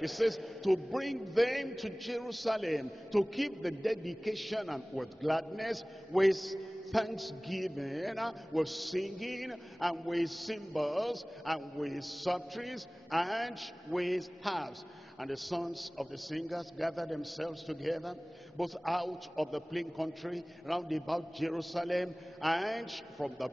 It says to bring them to Jerusalem, to keep the dedication and with gladness, with thanksgiving, with singing, and with cymbals, and with psalteries, and with harps. And the sons of the singers gathered themselves together both out of the plain country, round about Jerusalem, and from the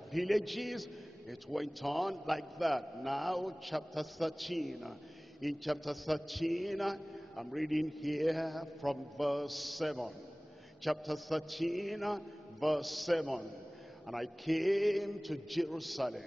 villages. It went on like that. Now, chapter 13. In chapter 13, I'm reading here from verse 7. Chapter 13, verse 7. And I came to Jerusalem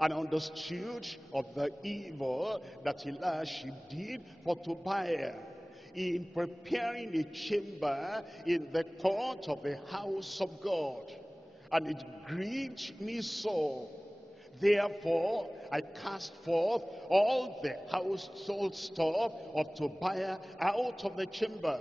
and understood of the evil that Eliashib did for Tobiah in preparing a chamber in the court of the house of God. And it grieved me so. Therefore, I cast forth all the household stuff of Tobiah out of the chamber.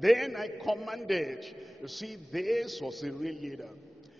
Then I commanded, you see, this was a real leader.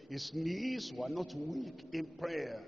His knees were not weak in prayer.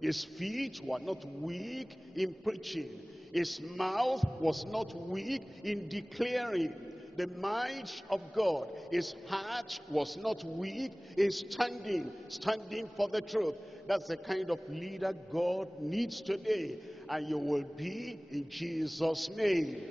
His feet were not weak in preaching. His mouth was not weak in declaring the might of God. His heart was not weak in standing, standing for the truth. That's the kind of leader God needs today. And you will be in Jesus' name.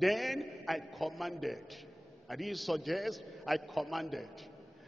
Then I commanded. I didn't suggest, I commanded.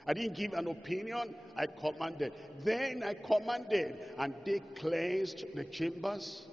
I didn't give an opinion, I commanded. Then I commanded, and they cleansed the chambers,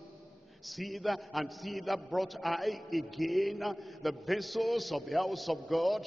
Thither and thither brought I again the vessels of the house of God,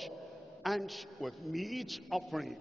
and with meat offering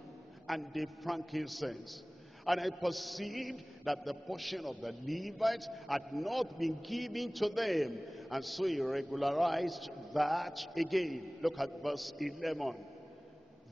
and the frankincense. And I perceived that the portion of the Levites had not been given to them. And so he regularized that again. Look at verse 11.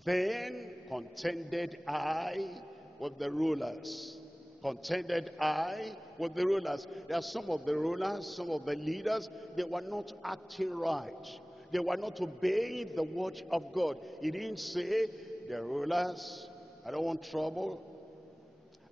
Then contended I with the rulers contended I with the rulers. There are some of the rulers, some of the leaders, they were not acting right. They were not obeying the word of God. He didn't say, the rulers, I don't want trouble.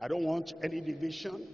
I don't want any division.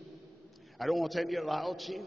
I don't want any routing.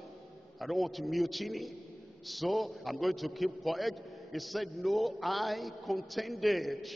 I don't want mutiny. So I'm going to keep quiet. He said, no, I contended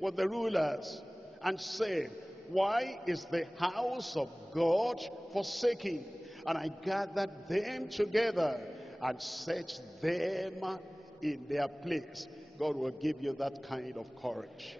with the rulers and said, why is the house of God forsaken? And I gathered them together and set them in their place. God will give you that kind of courage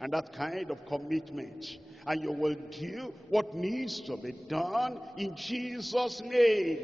and that kind of commitment. And you will do what needs to be done in Jesus' name.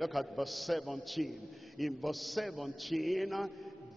Look at verse 17. In verse 17,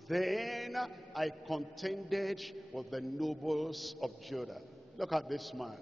then I contended with the nobles of Judah Look at this man.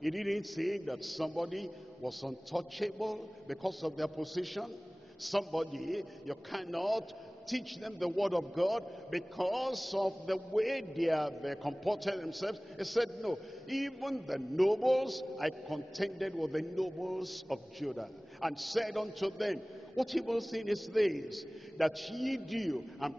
He didn't say that somebody was untouchable because of their position. Somebody, you cannot teach them the word of God because of the way they have uh, comported themselves. He said, no, even the nobles, I contended with the nobles of Judah and said unto them, what evil sin is this that ye do and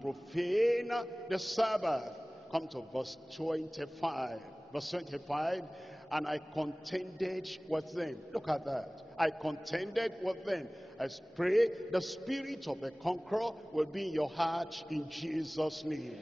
profane the Sabbath? Come to verse 25. Verse 25, and I contended with them. Look at that. I contended with them. I pray the spirit of the conqueror will be in your heart in Jesus' name.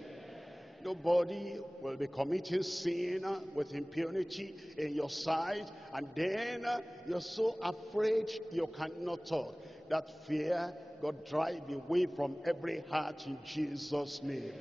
Nobody will be committing sin uh, with impunity in your sight, and then uh, you're so afraid you cannot talk. That fear, God drive away from every heart in Jesus' name.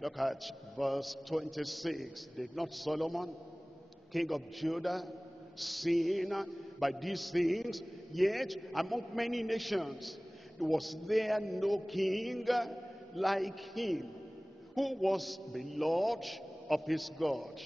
Look at verse 26. Did not Solomon king of Judah, sin by these things, yet among many nations was there no king like him, who was Lord of his God.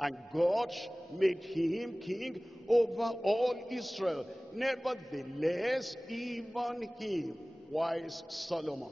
And God made him king over all Israel. Nevertheless, even him, wise Solomon,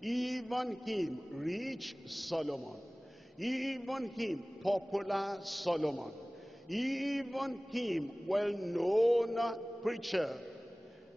even him, rich Solomon, even him, popular Solomon. Even him, well-known preacher,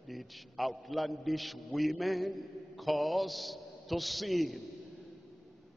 did outlandish women cause to sin.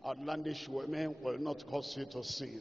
Outlandish women will not cause you to sin.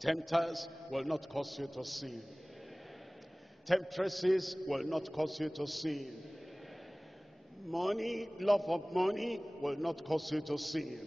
Tempters will not cause you to sin. Temptresses will not cause you to sin. Money, love of money will not cause you to sin.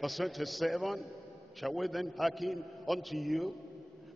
Verse 27, shall we then hearken unto you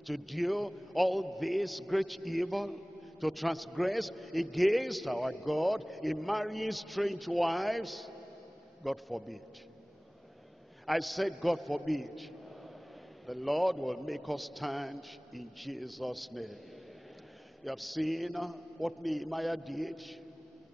to do all this great evil, to transgress against our God in marrying strange wives? God forbid. I said, God forbid. The Lord will make us stand in Jesus' name. You have seen uh, what Nehemiah did.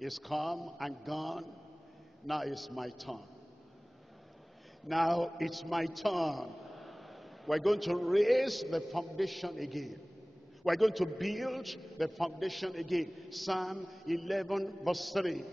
He's come and gone. Now it's my turn. Now it's my turn. We're going to raise the foundation again. We're going to build the foundation again. Psalm 11 verse 3.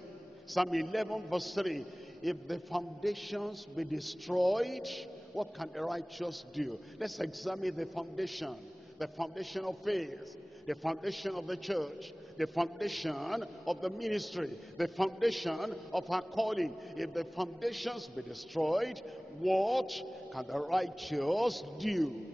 Psalm 11 verse 3. If the foundations be destroyed, what can the righteous do? Let's examine the foundation. The foundation of faith. The foundation of the church the foundation of the ministry, the foundation of our calling. If the foundations be destroyed, what can the righteous do?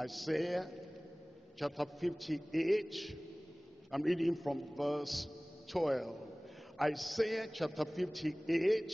Isaiah chapter 58, I'm reading from verse 12. Isaiah chapter 58,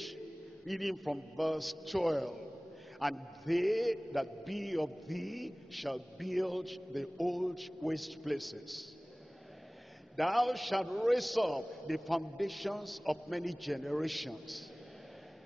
reading from verse 12. And they that be of thee shall build the old waste places Thou shalt raise up the foundations of many generations.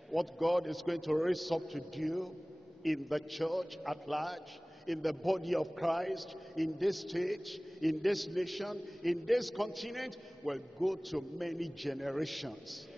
What God is going to raise up to do in the church at large, in the body of Christ, in this state, in this nation, in this continent, will go to many generations.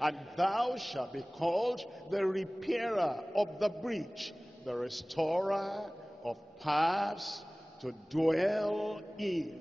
And thou shalt be called the repairer of the breach, the restorer of paths to dwell in.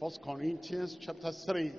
First Corinthians chapter 3.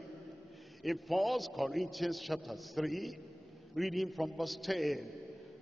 In First Corinthians chapter 3, reading from verse 10.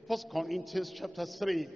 First Corinthians chapter 3,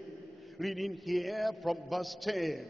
reading here from verse 10.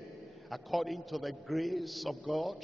According to the grace of God,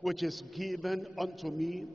which is given unto me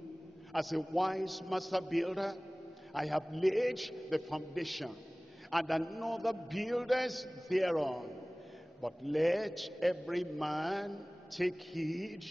as a wise master builder, I have laid the foundation, and another builders thereon. But let every man take heed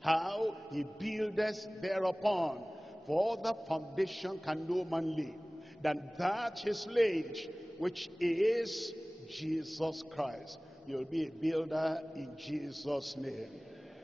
how he buildeth thereupon. For the foundation can no man lay than that is laid, which is Jesus Christ. You'll be a builder in Jesus' name.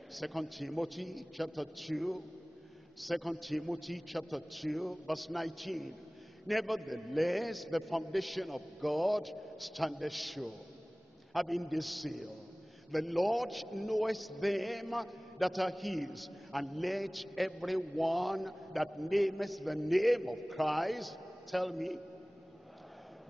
Second Timothy chapter 2. Second Timothy chapter 2, verse 19. Nevertheless, the foundation of God standeth sure, having this seal. The Lord knoweth them that are his. And let everyone that nameth the name of Christ, tell me,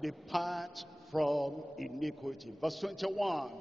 depart from iniquity. Verse 21,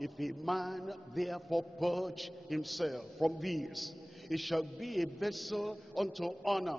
If a man therefore purge himself from these, he shall be a vessel unto honor,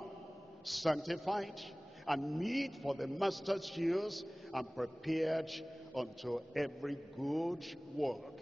sanctified, and meet for the master's use, and prepared unto every good work.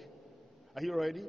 Are you ready?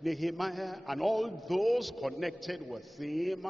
Nehemiah and all those connected with him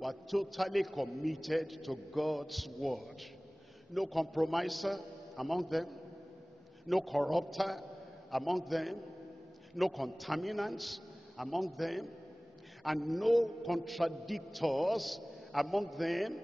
were totally committed to God's word. No compromiser among them, no corrupter among them, no contaminants among them, and no contradictors among them,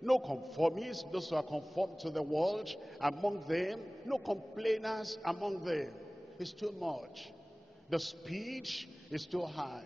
no conformists, those who are conformed to the world among them, no complainers among them. It's too much. The speed is too high.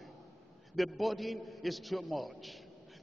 The burden is too much.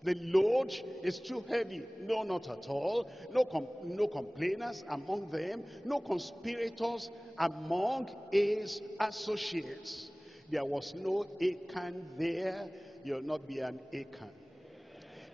The load is too heavy. No, not at all. No, com no complainers among them. No conspirators among his associates. There was no Achan there. You'll not be an Achan.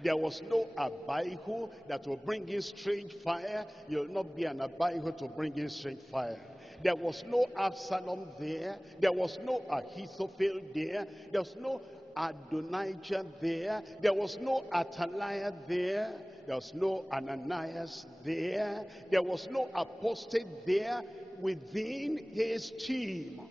There was no Abihu that will bring in strange fire. You'll not be an Abihu to bring in strange fire. There was no Absalom there. There was no Ahithophel there. There was no Adonijah there. There was no Athaliah there. There was no Ananias there. There was no apostate there within his team.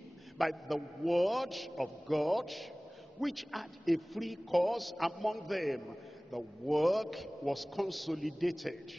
By the word of God, which had a free course among them, the work was consolidated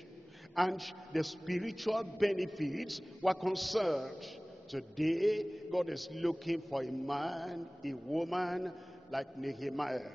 and the spiritual benefits were conserved. Today, God is looking for a man, a woman like Nehemiah.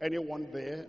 Anyone there?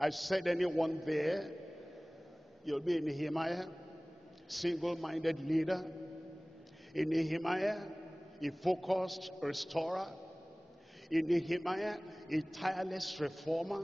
I said anyone there? You'll be a Nehemiah, single-minded leader. In Nehemiah, a focused restorer. In Nehemiah, a tireless reformer.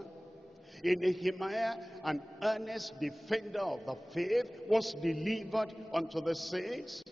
In Nehemiah, an earnest defender of the faith was delivered unto the saints.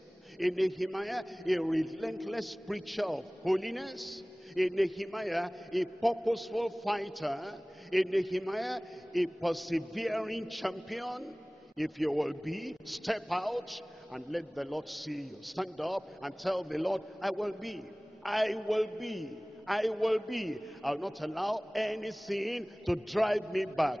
In Nehemiah, a relentless preacher of holiness. In Nehemiah, a purposeful fighter. In Nehemiah, a persevering champion. If you will be, step out and let the Lord see you. Stand up and tell the Lord, I will be. I will be. I will be. I'll not allow anything to drive me back.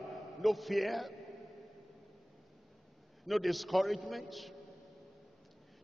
No fear. No discouragement.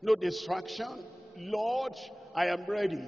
No distraction. Lord, I am ready.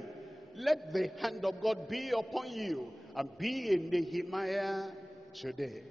Let the hand of God be upon you and be in Nehemiah today.